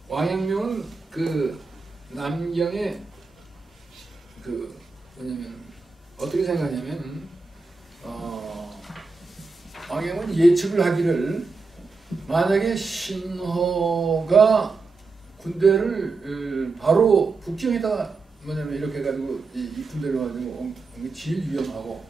왕양명은 그 남경의 그 뭐냐면 어떻게 생각하냐면 어, 왕양은 예측을 하기를 만약에 신호가 군대를 어, 바로 북경에다 뭐냐면 이렇게 해가지고 이, 이 군대를 가지고 제일 위험하고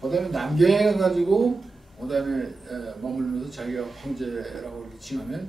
그다음에 남경에 가지고 그다음에 에, 머물면서 자기가 황제라고 이렇게 칭하면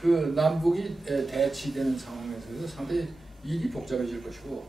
그 남북이 에, 대치되는 상황에서 상당히 일이 복잡해질 것이고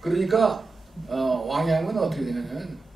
그러니까 어, 왕양은 어떻게 되냐면 이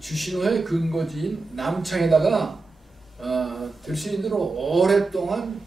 주신호의 근거지인 남창에다가 어, 될수 있는 대로 오랫동안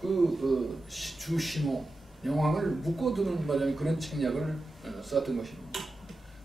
그, 그 시- 주신호 영왕을 묶어두는 말하는 그런 책략을 어, 썼던 것입니다.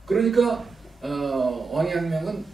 그러니까 어, 왕양명은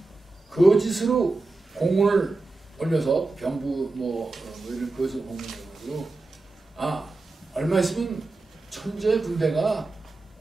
거짓으로 공문을 올려서 병부 뭐, 어, 뭐 이런 거짓 공문을 아 얼마 있으면 천재 군대가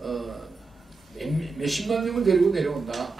어, 몇, 몇십만 명을 데리고 내려온다.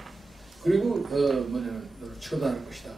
그리고 어, 뭐냐면 너를 쳐다할 것이다.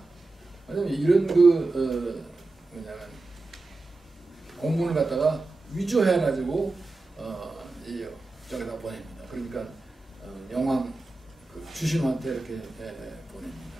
왜냐면 이런 그 어, 뭐냐면 공문을 갖다가 위조해 가지고 어, 이 저기다 보냅니다. 그러니까 어, 영왕 그 주신호한테 이렇게 에, 에, 보냅니다.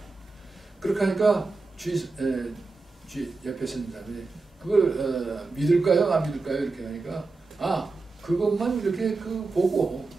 그렇게 하니까 주, 에, 주 옆에 있는 사람이 그걸 어, 믿을까요? 안 믿을까요? 이렇게 하니까 아 그것만 이렇게 그 보고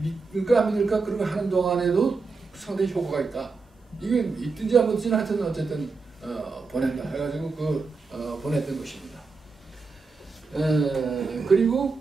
믿을까 안 믿을까 그런 거 하는 동안에도 상당히 효과가 있다. 이게 있든지 안 있든지 하여튼 어쨌든 어, 보낸다 해가지고 그 어, 보냈던 것입니다. 에, 그리고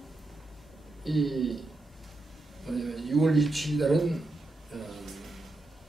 이 뭐냐면 6월 27일 날은 어,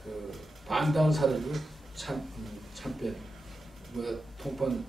그 반당 사례를 참 음, 참패 뭐 통판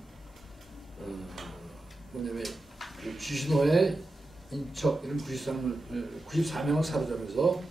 어, 뭐냐면 그 주신호의 인척 이런 93을 94명을 사로잡아서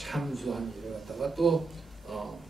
참수한 일을 갖다가 또 어,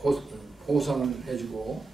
보, 보상을 해주고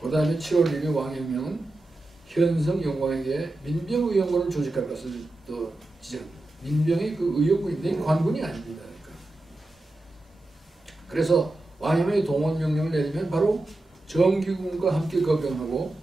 그 다음에 7월 1일 왕혁명은 현성 영광에게 민병의원군을 조직할 것을 또 지적합니다. 민병의 그 의원군인데 관군이 아닙니다. 그러니까. 그래서 왕혁명이 동원 명령을 내리면 바로 정기군과 함께 거병하고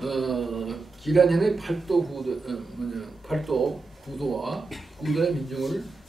어, 기란현의 팔도 구도 어, 뭐냐 팔도 구도와 구도의 민중을 어,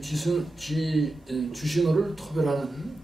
지순 지 에, 주신호를 토별하는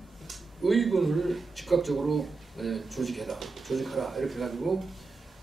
의군을 즉각적으로 에, 조직해라 조직하라 이렇게 해가지고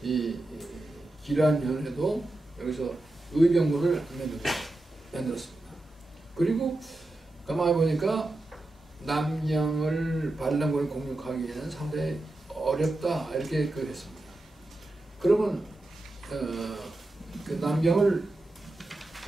이, 이 기란현에도 여기서 의병군을 만들- 만들었습니다. 그리고 가만히 보니까 남양을 반란군을 공격하기에는 상당히 어렵다 이렇게 그 했습니다. 그러면 어, 그 남경을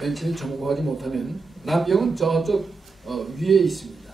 맨 처음에 정복하지 못하면 남경은 저쪽 어, 위에 있습니다.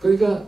그러니까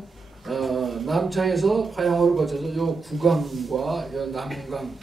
어, 남창에서 화양호를 거쳐서 요 구강과 요 남강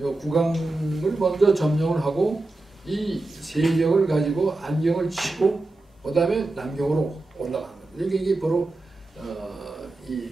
요 구강을 먼저 점령을 하고 이 세력을 가지고 안경을 치고 그 다음에 남경으로 올라간 겁니다. 이게 이게 바로 어, 이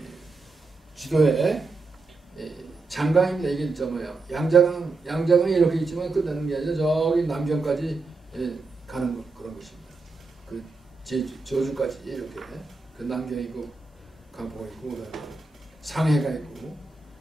지도에 이 장강입니다. 이게 저 뭐야 양자강 양자강이 이렇게 있지만 끝나는 게 아니라 저기 남경까지 예, 가는 것, 그런 것입니다. 그 제주 저주까지 이렇게 그 남경이 있고 강포가 있고 그다음에 상해가 있고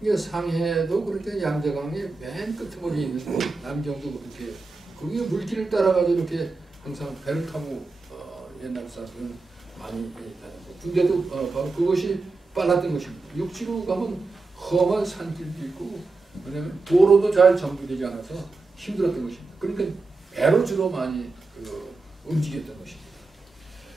이게 상해도 그렇게 양자강의 맨 끝머리에 있는 남경도 그렇게 그게 물길을 따라가지고 이렇게 항상 배를 타고 어, 옛날 사람들은 많이 다녔고 군대도 어, 바로 그것이 빨랐던 것입니다. 육지로 가면 험한 산길도 있고 왜냐면 도로도 잘 정비되지 않아서 힘들었던 것입니다. 그러니까 배로 주로 많이 그 움직였던 것입니다.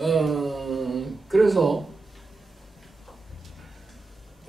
어, 그래서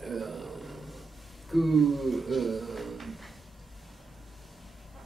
어, 그 어,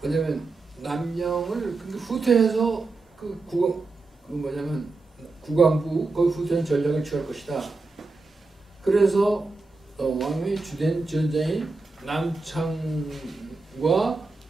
뭐냐면 남영을 그 후퇴해서 그 국왕 그 뭐냐면 국왕부 그 후퇴한 전략을 취할 것이다. 그래서 어, 왕의 주된 전쟁이 남창과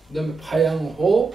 그다음에 파양호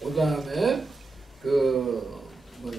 그다음에 그 뭐냐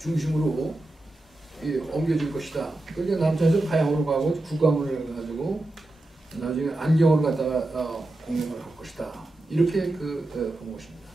중심으로 이 옮겨질 것이다. 그러니까 남창에서 파양으로 가고 국감을 가지고 나중에 안경으로 갖다가 어, 공연을 할 것이다. 이렇게 그, 어, 본 것입니다.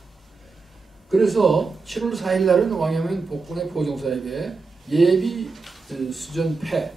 그래서 7월 4일 날은 왕양은 복군의 포종사에게 예비 어, 수전패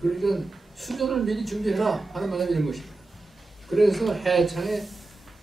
그러니까 수전을 미리 준비해라 하는 말은 이런 것입니다. 그래서 해창에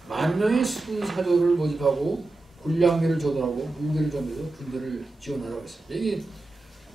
만 명의 수군 사조를 모집하고 군량미를 조달하고 무기를 전해서 군대를 지원하라고 했습니다. 이게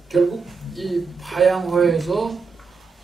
결국 이 파양호에서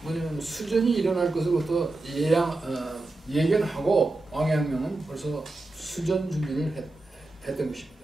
뭐냐면 수전이 일어날 것을 부터 예양 어, 예견하고 왕양명은 벌써 수전 준비를 했, 했던 것입니다.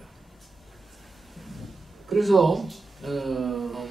그래서 어,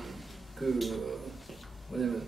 그 뭐냐면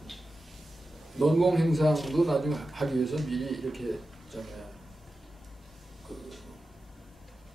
논공 행상도 나중에 하기 위해서 미리 이렇게 저 뭐야 그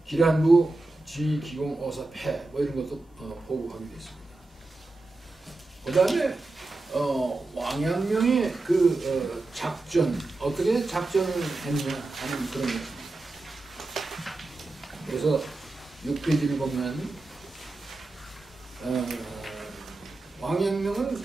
기란부 지 기공 어사 폐뭐 이런 것도 어, 보고하게 됐습니다. 그 다음에 어, 왕양명의 그 어, 작전 어떻게 작전을 했냐 하는 그런 것입니다. 그래서 6페이지를 보면 어, 왕양명은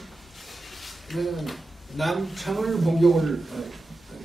그 남창을 공격을 어,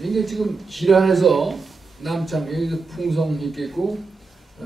이게 지금 길안에서 남창 여기서 풍성 있겠고 어,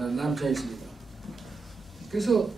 남창이 있습니다. 그래서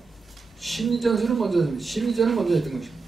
심리전술을 먼저. 심리전을 먼저 했던 것입니다.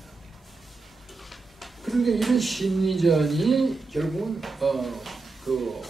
그런데 이런 심리전이 결국은 어, 그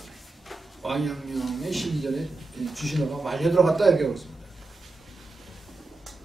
왕양명의 심리전에 주신호가 말려 들어갔다 이렇게 그렇습니다.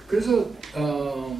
그래서 어,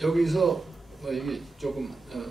여기서 뭐 이게 조금 어,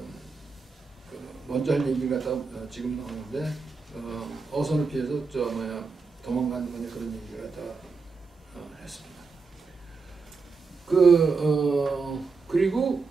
그 먼저 할 얘기를 갖다 어, 지금 나오는데 어, 어선을 피해서 저 뭐야 도망가는 거냐 그런 얘기를 갖다 어, 했습니다. 그 어, 그리고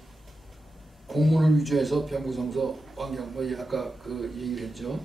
공문을 위조해서 병구성서 왕경 뭐 아까 그 얘기를 했죠.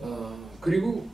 어, 그리고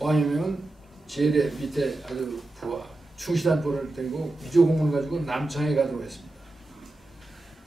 왕영명은 제대 밑에 아주 부하 충실한 부를 데리고 위조 공문을 가지고 남창에 가도록 했습니다.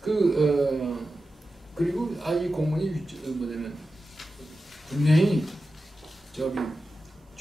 그 어, 그리고 아 이 공문이 어, 뭐냐면 분명히 저기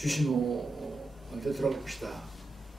주신호한테 것이다.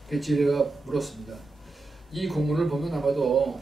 그 지뢰가 물었습니다. 이 공문을 보면 아마도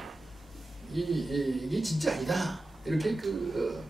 이, 이, 이게 진짜 아니다. 이렇게 그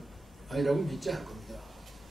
어, 아니라고 믿지 않을 겁니다.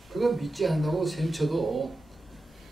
그거 믿지 않는다고 셈쳐도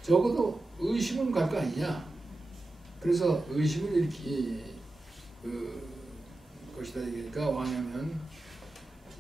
적어도 의심은 갈 거 아니냐. 그래서 의심을 이렇게 그 것이다 얘기니까 왕하면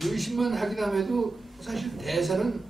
의심만 하긴 함에도 사실 대사는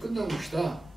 끝난 것이다.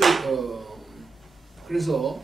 그, 어, 그래서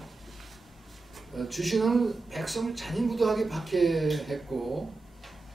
어, 주신은 백성을 잔인무도하게 박해했고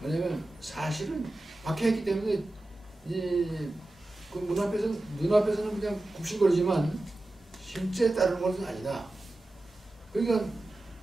왜냐면 사실은 박해했기 때문에 이그 눈앞에서 눈앞에서는 그냥 굽신거리지만 실제 따르는 것은 아니다. 그러니까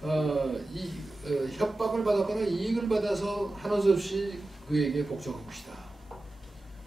어, 이 어, 협박을 받았거나 이익을 받아서 하는 수 없이 그에게 복종한 것이다.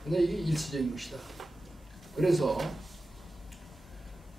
근데 이게 일시적인 것이다. 그래서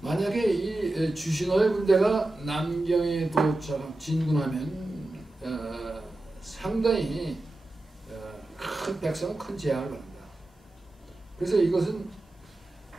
만약에 이 주신호의 군대가 남경에 도착 진군하면 어, 상당히 어, 큰 백성은 큰 재앙을 받는다. 그래서 이것은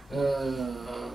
어,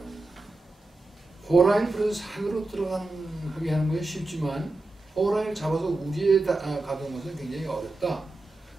호라일 그래서 산으로 들어가게 하는 것이 쉽지만 호라일 잡아서 우리에 다, 아, 가둔 것은 굉장히 어렵다.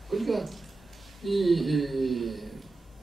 그러니까 이, 이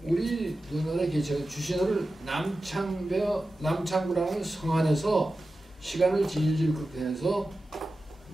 우리 누나의 계시가 주신호를 남창배 남창구라는 성 안에서 시간을 질질 그렇게 해서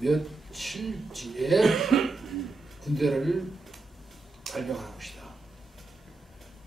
며칠 뒤에 군대를 발병하는 것이다.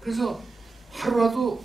그래서 하루라도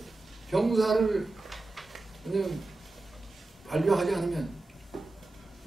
병사를 발병하지 않으면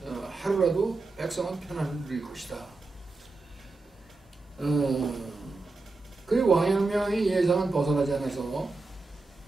어, 하루라도 백성은 편안을 누릴 것이다. 어, 그 왕양명의 예상은 벗어나지 않아서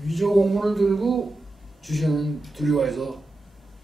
위조 공문을 들고 주시는 두려워해서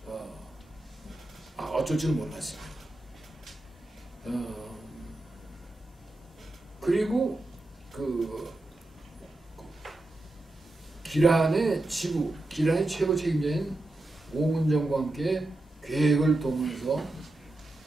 어, 아, 어쩔 줄 몰랐습니다. 어, 그리고 그 기란의 지부, 기란의 최고 책임자인 오문정과 함께 계획을 도면서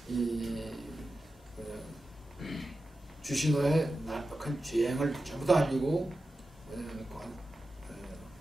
이 어, 주신호의 나락한 죄행을 전부 다 알리고 어,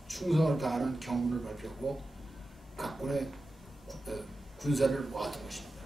충성을 다하는 경문을 발표하고 각군의 어, 군사를 모았던 것입니다.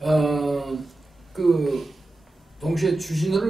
어, 그 동시에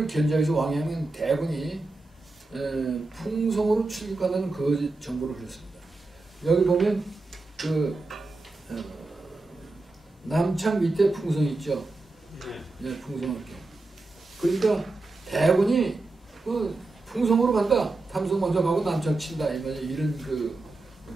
견제하기 위해서 왕양은 대군이 에, 풍성으로 출국한다는 거짓 정보를 흘렸습니다. 여기 보면 그 어, 남창 밑에 풍성이 있죠. 네. 예, 풍성할 경우. 그러니까 대군이 그 풍성으로 간다. 탐성 먼저 가고 남청 친다. 이. 이런 그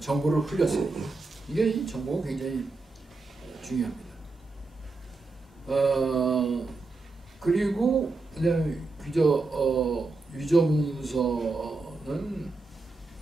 정보를 흘렸어요. 이게 이 정보가 굉장히 중요합니다. 어, 그리고 위조 어, 위조 문서는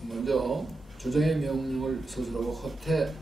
먼저 조정의 명령을 서술하고 허태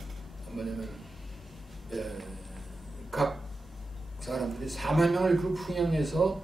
뭐냐면 예, 각 사람들이 4만 명을 그 풍양에서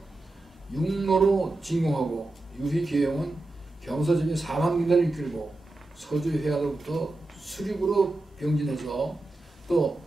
육로로 진공하고 유희 계영은 경서집이 4만 군대를 이끌고 서주 회화로부터 수륙으로 병진해서 또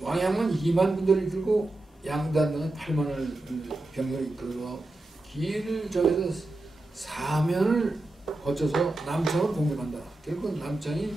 왕양은 2만 군대를 이끌고 양단은 8만을 병력을 이끌어 길을 정해서 사면을 거쳐서 남창을 공격한다. 결국 남창이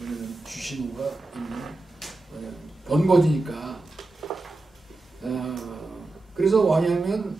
음, 주신우가 있는 어, 번거지니까 어, 그래서 왕양은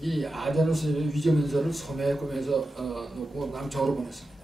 이 아자누 스님의 위조문서를 소매에 꾸며서 어, 놓고 남창으로 보냈습니다.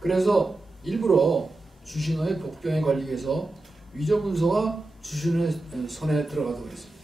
그래서 일부러 주신호의 복병에 걸리기 위해서 위조문서가 주신호의 손에 들어가도록 했습니다.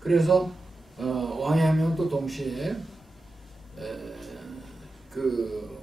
그래서 어, 명은 또 동시에 에, 그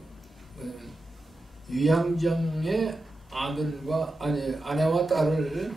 에, 유양정의 아들과 아니 아내와 딸을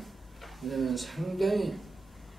에, 상당히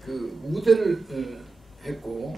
그 우대를 에, 했고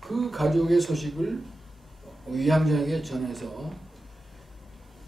그 가족의 소식을 위양정에게 전해서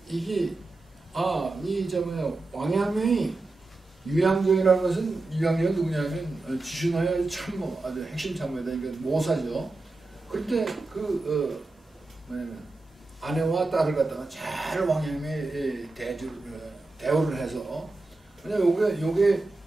이게 아이저 뭐야 왕양명이 유양정이라는 것은 유양정은 누구냐면 어, 지신하의 참모 아주 핵심 참모이다 이게 모사죠. 그때 그 어, 뭐냐면 아내와 딸을 갖다가 잘 왕양명에 대주 어, 대우를 해서 그냥 요게 요게 어,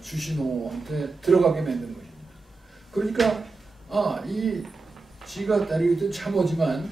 주신호한테 들어가게 만든 것입니다. 그러니까 아 이 지가 딸이 참모지만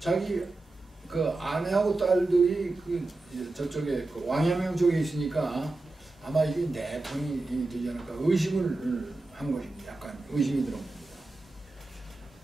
자기 그 아내하고 딸들이 그 저쪽에 그 왕야명 쪽에 있으니까 아마 이게 내통이 되지 않을까 의심을 한 것입니다. 약간 의심이 들어옵니다.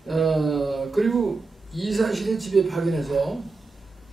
어, 그리고 이사실의 집에 파견해서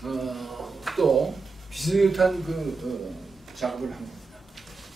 어, 또 비슷한 그 어, 작업을 한.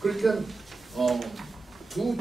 그러니까 어, 두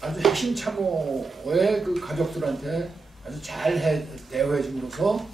아주 핵심 참모의 그 가족들한테 아주 잘 해, 대우해 줌으로써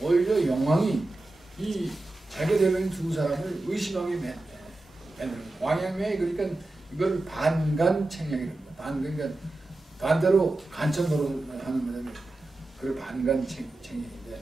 오히려 영왕이 이 자기 대변인 두 사람을 의심하게 만드는 왕양명이 그러니까 이걸 반간 책략이랍니다. 반간 그러니까 반대로 간첩 노릇을 하는 거잖아요. 그 반간 책, 책략인데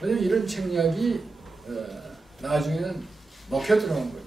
왜냐면 이런 책략이 어, 나중에는 먹혀 들어간 거예요.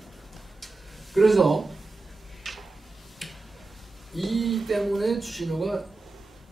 그래서 이 때문에 주신호가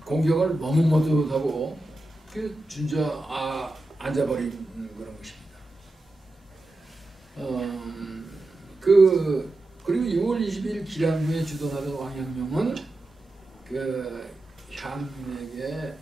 공격을 머뭇머뭇하고 그 준저 아 앉아버린 그런 것입니다. 음, 그 그리고 6월 20일 기량부에 주둔하던 왕양명은 그 향에게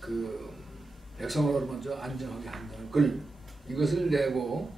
그 백성을 먼저 안정하게 한다는 글 이것을 내고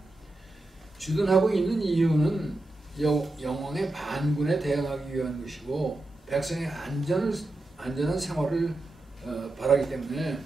주둔하고 있는 이유는 영왕의 반군에 대응하기 위한 것이고 백성의 안전을 안전한 생활을 어, 바라기 때문에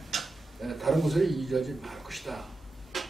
다른 곳을 이주하지 말 것이다.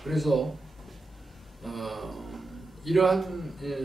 그래서 어, 이러한 예,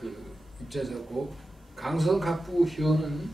그 입장에서 꼭 강성 각부 회원은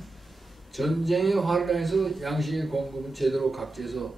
전쟁의 화를 해서 양식의 공급은 제대로 각지에서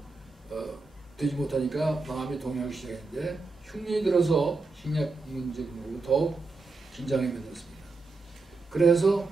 어, 되지 못하니까 마음이 동요하기 시작했는데 흉년이 들어서 식량 문제 등 더욱 긴장해 만들었습니다. 그래서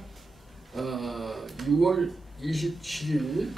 어, 6월 27일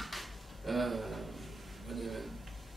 어,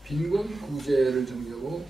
빈곤 구제를 정리하고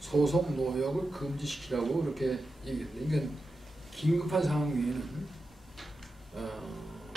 소송 노역을 금지시키라고 이렇게 얘기했는데 그러니까 긴급한 상황 외에는 어,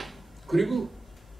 그리고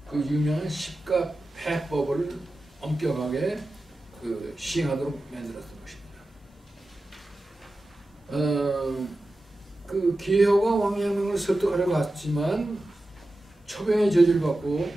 그 유명한 십가 폐법을 엄격하게 그 시행하도록 만들었던 것입니다. 어, 그 기효가 왕양명을 설득하려고 했지만 처병의 저지를 받고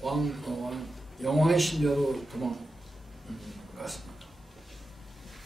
왕, 어, 영왕의 신녀로 도망갔습니다.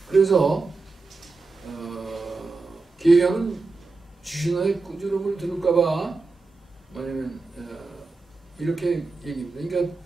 그래서 어, 기회는 주신의 꾸지름을 들을까봐 뭐냐면 어, 이렇게 얘기합니다. 그러니까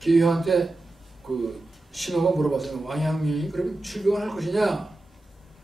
기회한테 그 신호가 물어봤어요. 왕양명이 그러면 출병을 할 것이냐?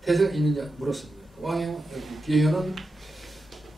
태세가 있느냐 물었습니다. 왕양 기회는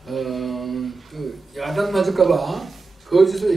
어, 그 야단 맞을까봐 거기서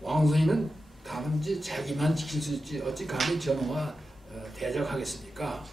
왕성이는 다른지 자기만 지킬 수 있지 어찌 감히 전호와 어, 대적하겠습니까?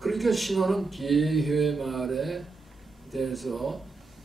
그러니까 신호는 계회 말에 대해서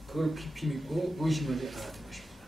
그걸 깊이 믿고 의심하지 않았던 것입니다.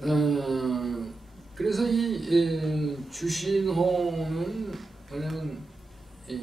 어, 그래서 이, 뭐냐면 이,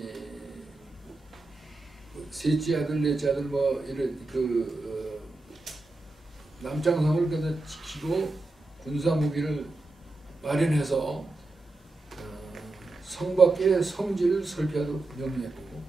셋째 아들, 넷째 아들 뭐 이런 그 어, 남장성을 그다 지키고 군사 무기를 마련해서 어, 성밖에 성지를 설계하도록 명령했고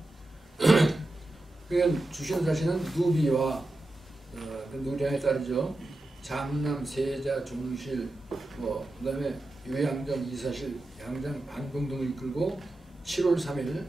그러니까 주신 자신은 누비와 어, 그 누량에 따르죠. 장남, 세자, 종실, 뭐 그 다음에 요양정, 이사실, 양장, 반공 등을 이끌고 7월 3일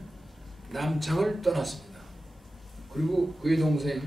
남창을 떠났습니다. 그리고 그의 동생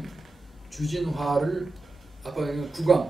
주진화를 아빠가 국왕,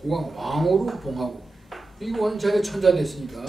국왕 왕으로 봉하고 이거 원 자기가 천자 됐으니까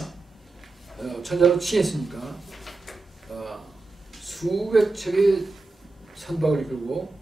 어, 천자로 취했으니까 어, 수백 척의 선박을 이끌고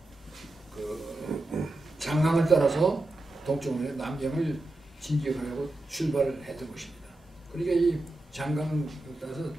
그 장강을 따라서 동쪽으로 남경을 진격하려고 출발을 했던 것입니다. 그러니까 이 장강을 따라서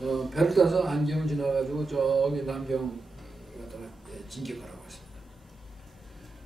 어, 배를 따서 안경을 지나가지고 저기 남경 진격하라고 했습니다.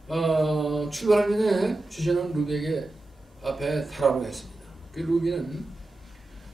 어, 출발하기 전에 주신은 루비에게 앞에 타라고 했습니다. 그 루비는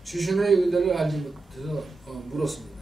주신의 의도를 알지 못해서 어, 물었습니다.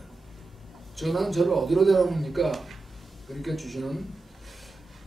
전하 저를 어디로 데려옵니까? 그러니까 주신은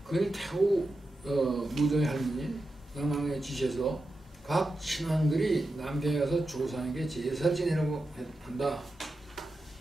그를 태우 어, 무정의 할머니 남왕의 지시에서 각 신왕들이 남경에 가서 조상에게 제사 지내라고 한다.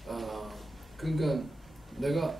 어, 그러니까 내가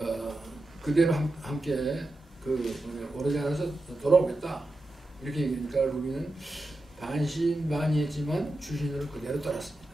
어, 그대로 함, 함께 그 오래전에서 돌아오겠다 이렇게 얘기하니까 루비는 반신반의했지만 주신을 그대로 따랐습니다.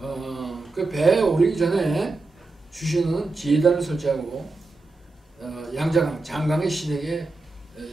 어, 그 배에 오르기 전에 주신은 제단을 설치하고 어, 양자강, 장강의 신에게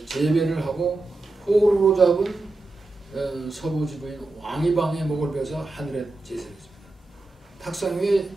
재배를 하고 포로로 잡은 어, 서부 지부인 왕이방의 목을 베서 하늘에 제사했습니다. 탁상 위에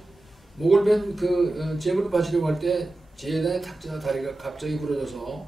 목을 벤그 어, 제물을 바치려고 할 때 제단의 탁자 다리가 갑자기 부러져서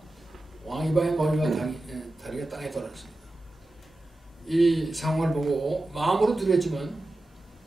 왕이방의 머리와 당이, 다리가 땅에 떨어졌습니다. 이 상황을 보고 마음으로 두렵지만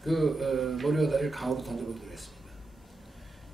그 어, 머리와 다리를 강으로 던져보도록 했습니다.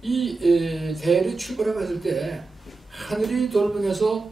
이 에, 대열이 출발했을 때 하늘이 돌면서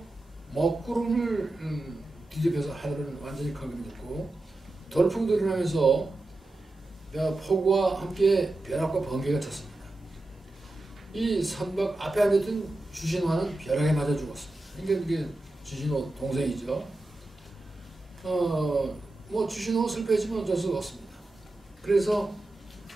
먹구름을 음, 뒤집혀서 하늘은 완전히 감금이 됐고 돌풍도 일어나면서 폭우와 함께 벼락과 번개가 쳤습니다. 이 선박 앞에 앉았던 주신화는 벼락에 맞아 죽었습니다. 그러니까 주신호 동생이죠. 어, 뭐 주신호 슬퍼지만 어쩔 수가 없습니다. 그래서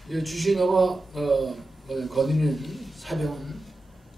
주신호가 어, 뭐 거느리는 사병은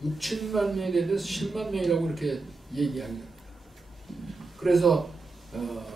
6천만 명에 대해서 10만 명이라고 이렇게 얘기합니다. 그래서 어,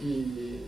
이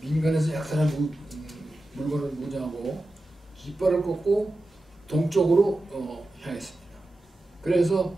민간에서 약탈한 무, 물건을 무장하고 깃발을 꽂고 동쪽으로 어, 향했습니다. 그래서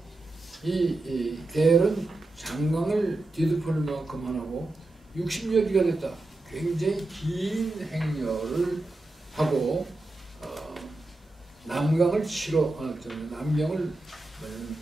이, 이 대열은 장강을 뒤덮을 만큼 하고 60여 기가 됐다. 굉장히 긴 행렬을 하고 어, 남강을 치러 어, 남경을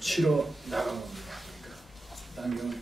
치러 나간 겁니다. 그러니까 남경을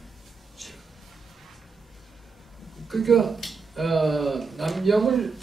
치러. 그러니까 어, 남경을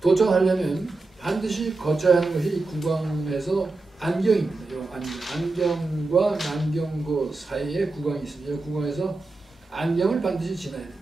도착하려면 반드시 거쳐야 하는 것이 국왕에서 안경입니다. 요 안경. 안경과 남경고 사이에 국왕이 있습니다. 국왕에서 안경을 반드시 지나야 됩니다.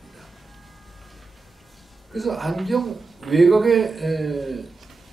그래서 안경 외곽에 에,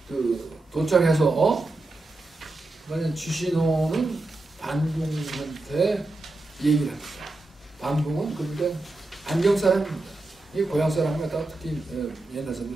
그 도착해서 어? 만약 주신호는 반궁한테 얘기를 합니다. 반궁은 그러니까 안경 사람입니다. 이 고향 사람 갖다가 특히 옛날 사람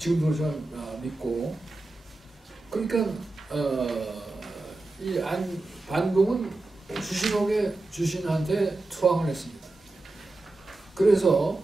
지금도 좀 아, 믿고 그러니까 어, 이 안, 반궁은 주신호에 주신한테 투항을 했습니다. 그래서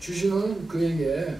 주신호는 그에게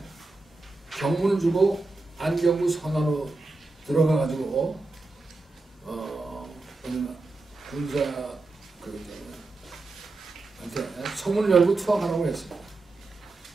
경문을 주고 안경구 선화로 들어가 가지고 어 군사 그 한테 성문을 열고 투항하라고 했습니다.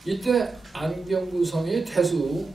이때 안경구 성의 태수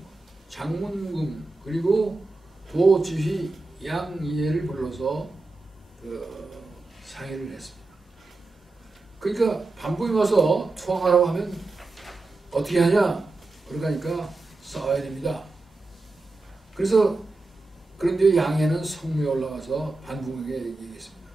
장문금 그리고 도지휘 양예를 불러서 그 상의를 했습니다. 그러니까 반복이 와서 투항하라고 하면 어떻게 하냐? 그러니까 싸워야 됩니다. 그래서 그런데 양해는 성묘에 올라가서 반복에게 얘기했습니다.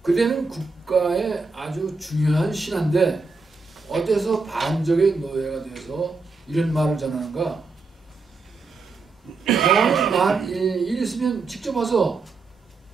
그대는 국가의 아주 중요한 신하인데 어때서 반적의 노예가 되어서 이런 말을 전하는가? 말, 일 있으면 직접 와서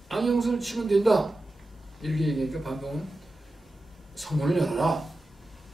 안영선을 치면 된다. 이렇게 얘기하니까 반동은 성문을 열어라.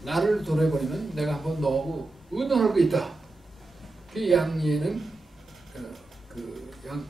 나를 돌아버리면 내가 한번 너하고 의논할 거 있다. 그 양예는 어, 그양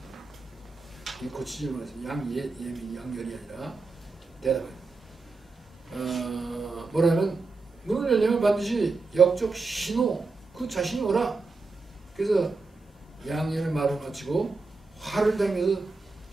고치질로 해서 양예 예민 양열이 아니라 대답을 어, 뭐라면 문을 열려면 반드시 역적 신호 그 자신이 오라. 그래서 양예는 말을 마치고 화를 당겨서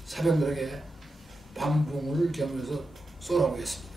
사병들에게 반붕을 겸해서 쏘라고 했습니다.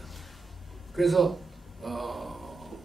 그래서 어,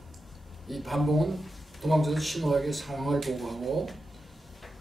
이 반봉은 도망쳐서 신호에게 상황을 보고하고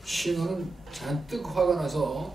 신호는 잔뜩 화가 나서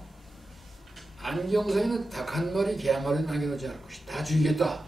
안경사에는 닭 한 마리, 개 한 마리 남겨놓지 않을 것이 다 죽이겠다.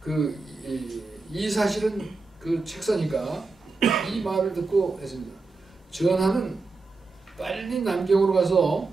그, 이, 이 사실은 그 책사니까 이 말을 듣고 했습니다. 전하는 빨리 남경으로 가서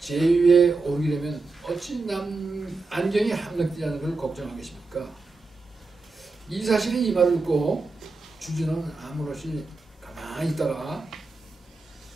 제위에 오르게 되면 어찌 남 안경이 함락되지 않는 걸 걱정하겠습니까? 이 사실이 이 말을 듣고 주진은 아무렇지 가만히 있다가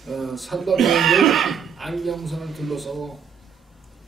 어, 바람들 안경선을 둘러서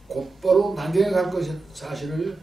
곧바로 남경에 갈 것이 사실을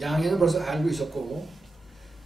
양해는 벌써 알고 있었고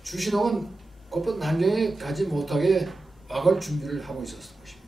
주신옥은 곧바로 남경에 가지 못하게 막을 준비를 하고 있었을 것입니다.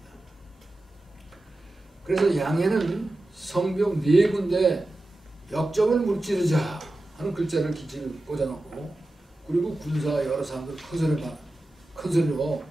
그래서 양해는 성벽 네 군데 역적을 물찌르자 하는 글자를 기체를 꽂아놓고 그리고 군사 여러 사람들 큰 소리를 큰 소리로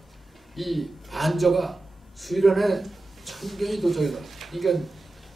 이 반저가 수일원에 천경이 도착이다. 그러니까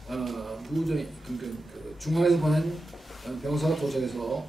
어, 무정이 그러니까 그 중앙에서 보낸 병사가 도착해서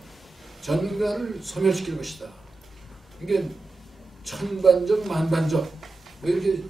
전가를 소멸시킬 것이다. 그러니까 천반적 만반적 뭐 이렇게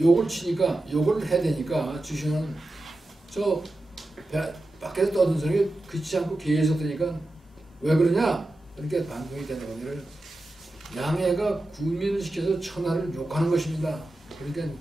욕을 치니까 욕을 해야 되니까 주시는 저 밖에서 떠든 소리 그치지 않고 계속 들으니까 왜 그러냐? 이렇게 반동이 되는 거를 양해가 구민을 시켜서 천하를 욕하는 것입니다. 그러니까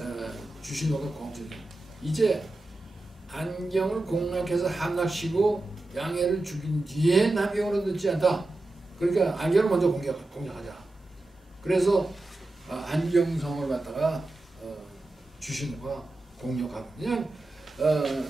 어, 주신호가 공주 이제 안경을 공략해서 함락시고 양해를 죽인 뒤에 남경으로 듣지 않다. 그러니까 안경을 먼저 공격, 공략하자. 그래서 어, 안경성을 갖다가 어, 주신호가 공격하고 그냥 어,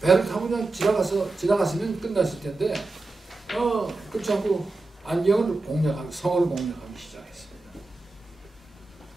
배를 타고 그냥 지나가서 지나갔으면 끝났을 텐데 어 그렇지 않고 안경을 공략하기 성을 공략하기 시작했습니다.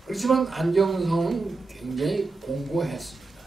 그렇지만 안경성은 굉장히 공고했습니다.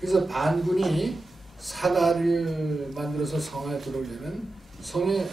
그래서 반군이 사다리를 만들어서 성에 들어오려면 성의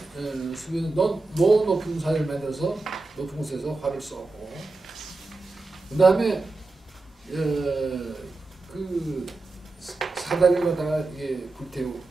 수비는 너, 너 높은 사다리를 만들어서 높은 곳에서 활을 쏘고 그 다음에 그 사다리를 갖다가 이게 불태우도록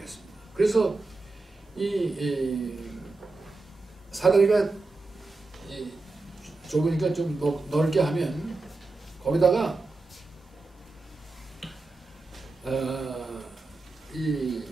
했습니다. 그래서 이, 이 사다리가 이 좁으니까 좀 넓 게 하면 거기다가 어, 이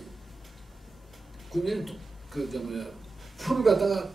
군인 그저 뭐야 풀을 갖다가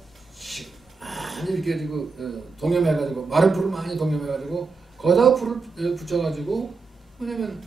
많이 이렇게 가지고 어, 동염해가지고 마른 풀을 많이 동염해가지고 거기다가 풀을 어, 붙여가지고 뭐냐면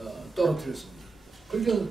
어, 떨어뜨렸습니다. 그러니까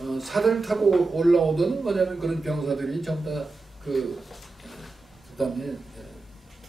어, 사다리 타고 올라오던 뭐냐면 그런 병사들이 전부 다그 그다음에 예,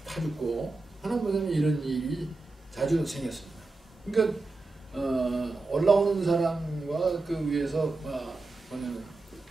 타 죽고 하는 뭐냐면 이런 일이 자주 생겼습니다. 그러니까 어, 올라오는 사람과 그 위에서 어, 뭐냐면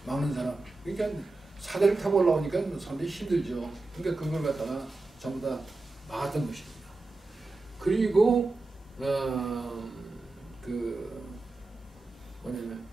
막는 사람 그러니까 사다리 타고 올라오니까 상당히 힘들죠. 그러니까 그걸 갖다가 전부 다 막았던 것입니다. 그리고 어, 그 뭐냐면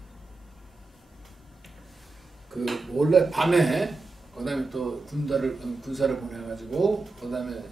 그 몰래 밤에 그다음에 또 군사를 군사를 보내가지고 그다음에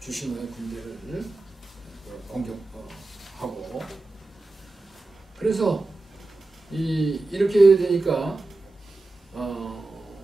주신의 군대를 공격하고. 그래서 이 이렇게 되니까 어,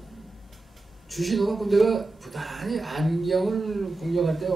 주신호가 군대가 부단히 안경을 공격할 때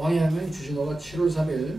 왕이 하면 주신호가 7월 3일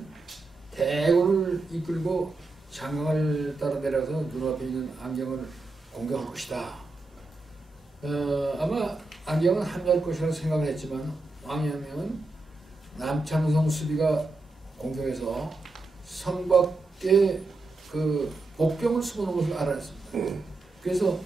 대군을 이끌고 장강을 따라 내려서 눈앞에 있는 안경을 공격할 것이다. 어, 아마 안경은 함유할 것이라고 생각을 했지만 왕양명은 남창성 수비가 공격해서 성 밖에 그 복병을 숨어놓은 것을 알아냈습니다. 그래서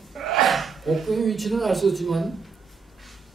복병의 위치는 알 수 없지만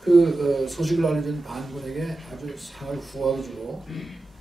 그 어, 소식을 알려준 반군에게 아주 상을 후하게 주고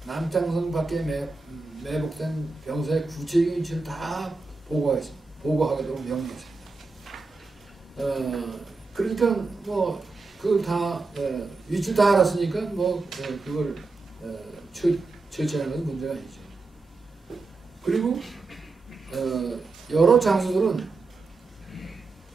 남창성 밖에 매, 음, 매복된 병사의 구체적인 위치를 다. 보고하도록 명령했습니다. 어, 그러니까 뭐 그걸 다 어, 위치 다 알았으니까 뭐 어, 그걸 어, 처, 처치하는 건 문제가 아니죠. 그리고 어, 여러 장수들은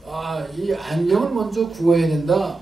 아, 이 안경을 먼저 구해야 된다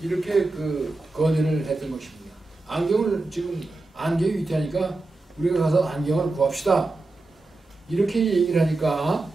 이렇게 그 건의를 했던 것입니다. 안경을 지금 안경이 위태하니까 우리가 가서 안경을 구합시다 이렇게 얘기를 하니까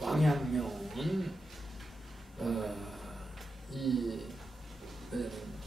왕양명은 어, 이, 에,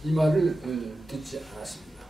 이 말을 어, 듣지 않았습니다.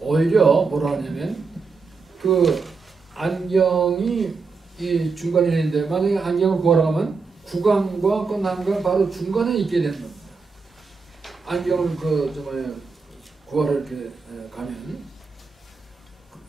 오히려 뭐라 하냐면 그 안경이 이 중간에 있는데 만약에 안경을 구하러 가면 구강과 그 남강 바로 중간에 있게 되는 겁니다. 안경을 그 정말 구하러 이렇게 에, 가면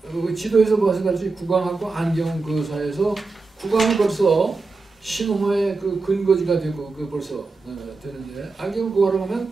그 지도에서 봐서 그렇지 구강하고 안경 그 사이에서 구강이 벌써 신호의 그 근거지가 되고 그 벌써 어, 되는데 안경을 구하러 가면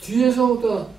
뒤에서 또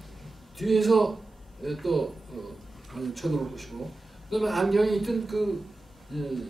뒤에서 예, 또 어, 쳐들어올 것이고 그다음에 안경이 있던 그 음,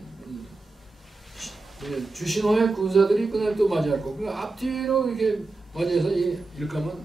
주신호의 군사들이 그날 또 맞이할 거고 그 앞뒤로 이렇게 맞이해서 이- 어,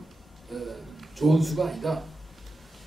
좋은 수가 아니다.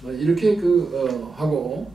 뭐 이렇게 그 어, 하고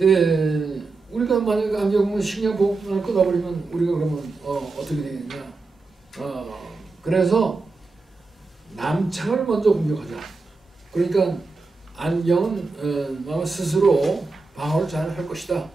예, 우리가 만약에 안경을 식량보험을 끊어버리면 우리가 그러면 어, 어떻게 되겠냐? 어, 그래서 남창을 먼저 공격하자. 그러니까 안경은 어, 아마 스스로 방어를 잘 할 것이다.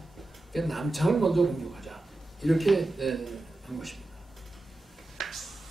그러니까 남창을 먼저 공격하자. 이렇게 예, 한 것입니다.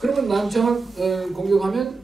그러면 남창을 어, 공격하면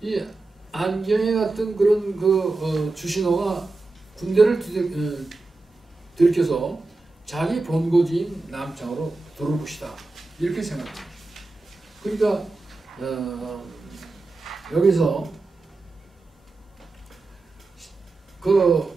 이 안경에 같은 그런 그 어, 주신호가 군대를 어, 들켜서 자기 본고지인 남창으로 들어올 것이다. 이렇게 생각합니다. 그러니까 어, 여기서 그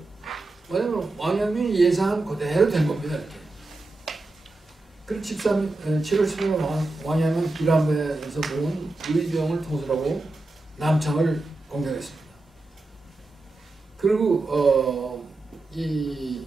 뭐냐면 왕阳明 예상한 그대로 된 겁니다. 이렇게. 그 13, 7월 10일 왕양은 비람배에서 모은 의병을 통솔하고 남창을 공격했습니다. 그리고 어, 이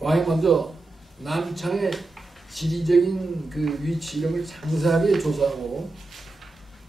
왕이 먼저 남창의 지리적인 그 위치 이런 걸 상세하게 조사하고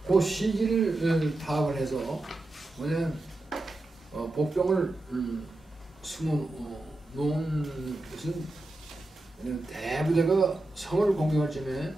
그 시기를 어, 파악을 해서 뭐냐면 어, 복병을 음, 숨어 어, 놓은 것은 대부대가 성을 공격할 쯤에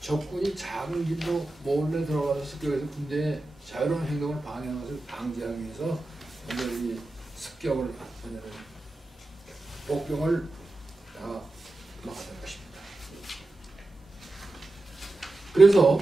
적군이 작은 길로 몰래 들어가서 습격해서 군대의 자유로운 행동을 방해하는 것을 방지하기 위해서 먼저 이 습격을 복병을 다 막았던 것입니다. 그래서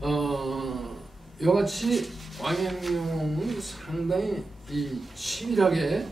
어, 이와 같이 왕양용은 상당히 이 치밀하게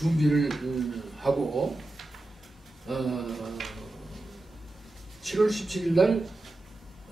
준비를 음, 하고 어, 7월 17일 날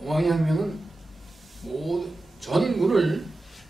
왕양명은 전군을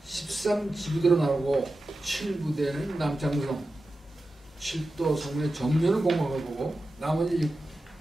13지부대로 나누고 7부대는 남창성 7도 성문의 정면을 공격을 보고 나머지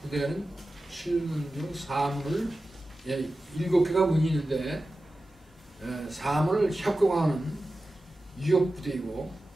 부대는 7문 중 4문을 예, 7개가 문이 있는데 에, 4문을 협공하는 유역부대이고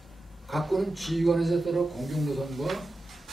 각군은 지휘관에서 따라 공격 노선과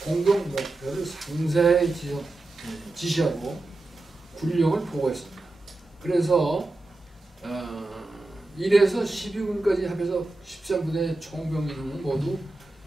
공격 목표를 상세히 지시- 지시하고 군령을 보고했습니다. 그래서 어, 1에서 12군까지 합해서 13부대 총병 인원은 모두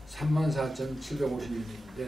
34,751명인데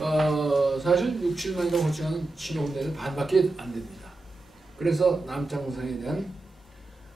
어, 사실 6, 7만이라고 호칭하는 신호군대는 반밖에 안 됩니다. 그래서 남창성에 대한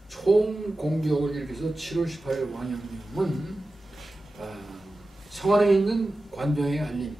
총 공격을 일으켜서 7월 18일 왕양명은 아, 성안에 있는 관병의 알림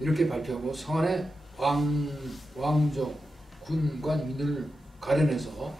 이렇게 발표하고 성안에 왕, 왕족, 군관, 민을 가려내서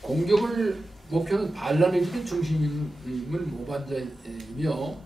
공격을 목표는 반란의 중심임을 모반자이며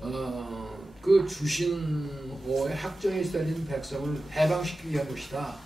어, 그 주신호의 학정에 시달린 백성을 해방시키기 위한 것이다.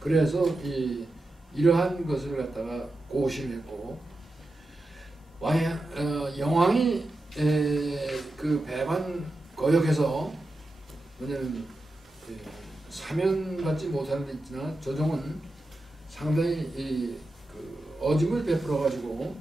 그래서 이, 이러한 것을 갖다가 고시를 했고 왕 어, 영왕이 에, 그 배반 거역해서 뭐냐면 그 사면받지 못하는 데 있지만 조정은 상당히 이, 그 어짐을 베풀어 가지고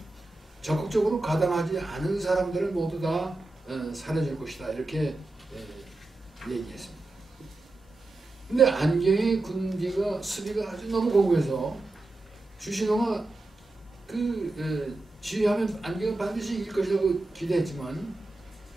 적극적으로 가담하지 않은 사람들을 모두 다 어, 살려줄 것이다 이렇게 예, 얘기했습니다. 근데 안경의 군기가 수비가 아주 너무 고급해서 주신호가 그 에, 지휘하면 안경은 반드시 이길 것이라고 기대했지만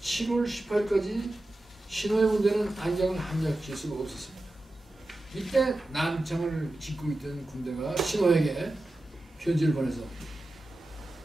7월 18일까지 신호의 군대는 안경을 합력시킬 수가 없었습니다. 이때 남창을 짓고 있던 군대가 신호에게 편지를 보내서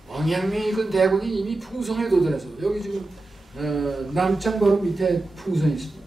왕양명이 그 대군이 이미 풍성에 도달해서 여기 지금 어, 남창 바로 밑에 풍성이 있습니다.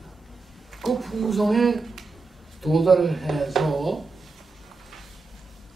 그 풍성에 도달을 해서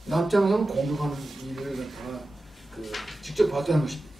남장성을 공격하는 일을 갖다가 그 직접 봤다는 것입니다.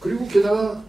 그리고 게다가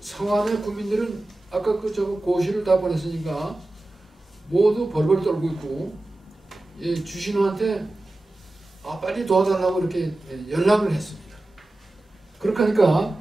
성안의 국민들은 아까 그 저 고시를 다 보냈으니까 모두 벌벌 떨고 있고 예, 주신호한테 아 빨리 도와달라고 이렇게 예, 연락을 했습니다. 그렇게 하니까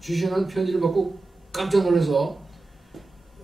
주신호는 편지를 받고 깜짝 놀라서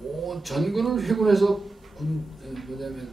오, 전군을 회군해서 군 예, 뭐냐면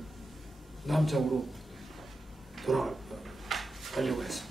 남창으로 돌아가려고 했습니다.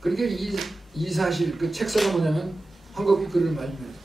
그러니까 이, 이 사실 그 책사가 뭐냐면 한국이 글을 말리면서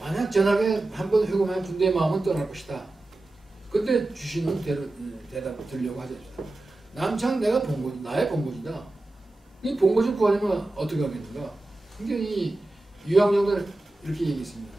만약 전학에 한번 회고하면 군대의 마음은 떠날 것이다. 근데 주시는 대로, 대답을 들려고 하죠. 남창 내가 본거지 나의 본거지다. 이 본거지 구하려면 어떻게 하겠는가? 이 유학령들 이렇게 얘기했습니다.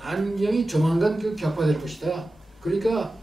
안경이 조만간 그 격파될 것이다. 그러니까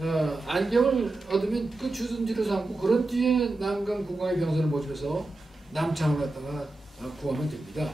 어, 안경을 얻으면 그 주둔지로 삼고 그런 뒤에 남강 국왕의 병선을 모집해서 남창을 갖다가 어, 구하면 됩니다.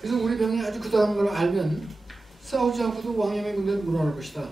그래서 우리 병이 아주 크다는 걸 알면 싸우지 않고도 왕염의 군대를 물어날 것이다.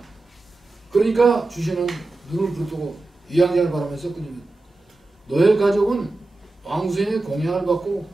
그러니까 주신은 눈을 부르고 위양장을 바라면서 끊으면 노엘 가족은 왕수의 공양을 받고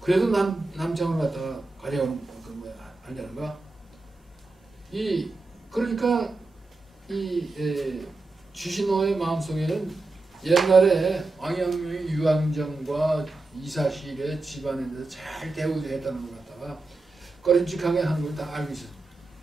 그래도 남, 남창을 갖다가 가려오는 그 뭐야 한다는가? 이 그러니까 이 에, 주신호의 마음속에는 옛날에 왕영의 유황정과 이사실의 집안에 대해서 잘 대우했다는 것 같다가 꺼림칙하게 하는 걸 다 알고 있어요.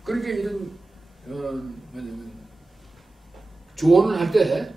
그러니까 이런 어, 뭐냐면 조언을 할 때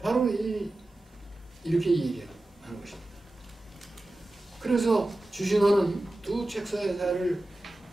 바로 이 이렇게 얘기하는 것입니다. 그래서 주신호는 두 책사회사를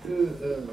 그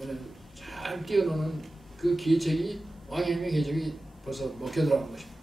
어, 잘 띄워놓는 그 계책이 왕영의 계책이 벌써 먹혀 들어간 것입니다.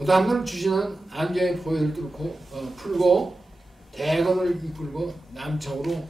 그 다음날 주신은 안경의 포효를 뚫고 어, 풀고 대건을 이끌고 남창으로 어,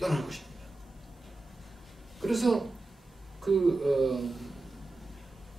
떠난 것입니다. 그래서 그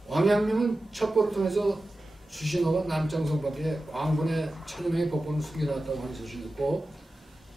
어, 왕양명은 첩보를 통해서 주신호가 남창성 밖에 광군의 천여 명의 복권을 숨겨놨다고 소식을 듣고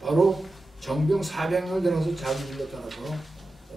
바로 정병 400명을 데려가서 자기질로 따라서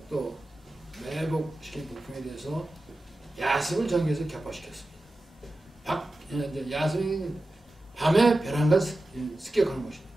또 매복시킨 북풍에 대해서 야습을 전개해서 격파시켰습니다. 박, 이제 야습이 밤에 벼랑간 습격하는 것입니다.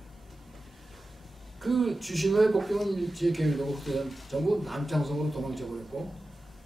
그 주신호의 복병은 일제히 계획되고 흑대는 전부 남창성으로 도망쳐 버렸고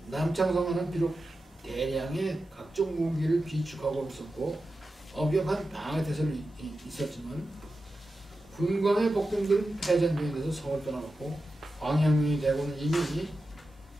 남창성은 비록 대량의 각종 무기를 비축하고 있었고 엄격한 방어 태세를 있었지만 군광의 복병들은 패전병에 대해서 성을 떠나갔고 광양이 대군은 이미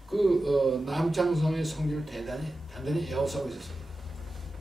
그 어, 남창성의 성질을 대단히 단단히 에워싸고 있었습니다.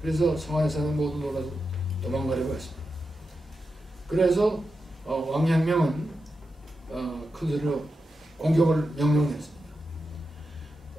그래서 성 안에서는 모두 놀아서 도망가려고 했습니다. 그래서 어, 왕양명은 어, 큰 소리로 공격을 명령했습니다.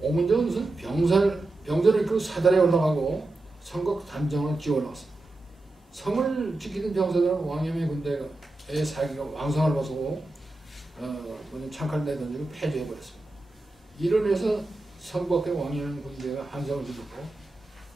오문정은 우선 병사를 병전을 이끌고 사다리에 올라가고 성곽 단정을 기어 올라왔습니다. 성을 지키는 병사들은 왕염의 군대의 사기가 왕성을 벗고 어, 창칼 내던지고 폐지해버렸습니다. 이로 해서 성곽의 왕염 군대가 한성을 두었고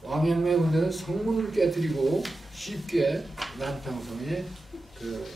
왕영의 군대는 성문을 깨뜨리고 쉽게 남창성에 그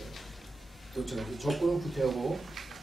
도착해서 조건을 구태하고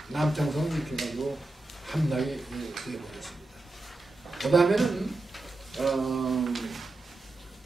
남창성을 일으켜가지고 함락이 되어버렸습니다. 그 다음에는 어,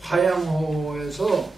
하양호에서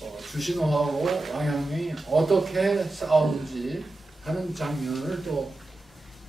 어, 주신호하고 왕양이 어떻게 싸우는지 하는 장면을 또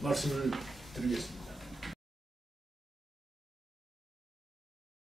말씀을 드리겠습니다.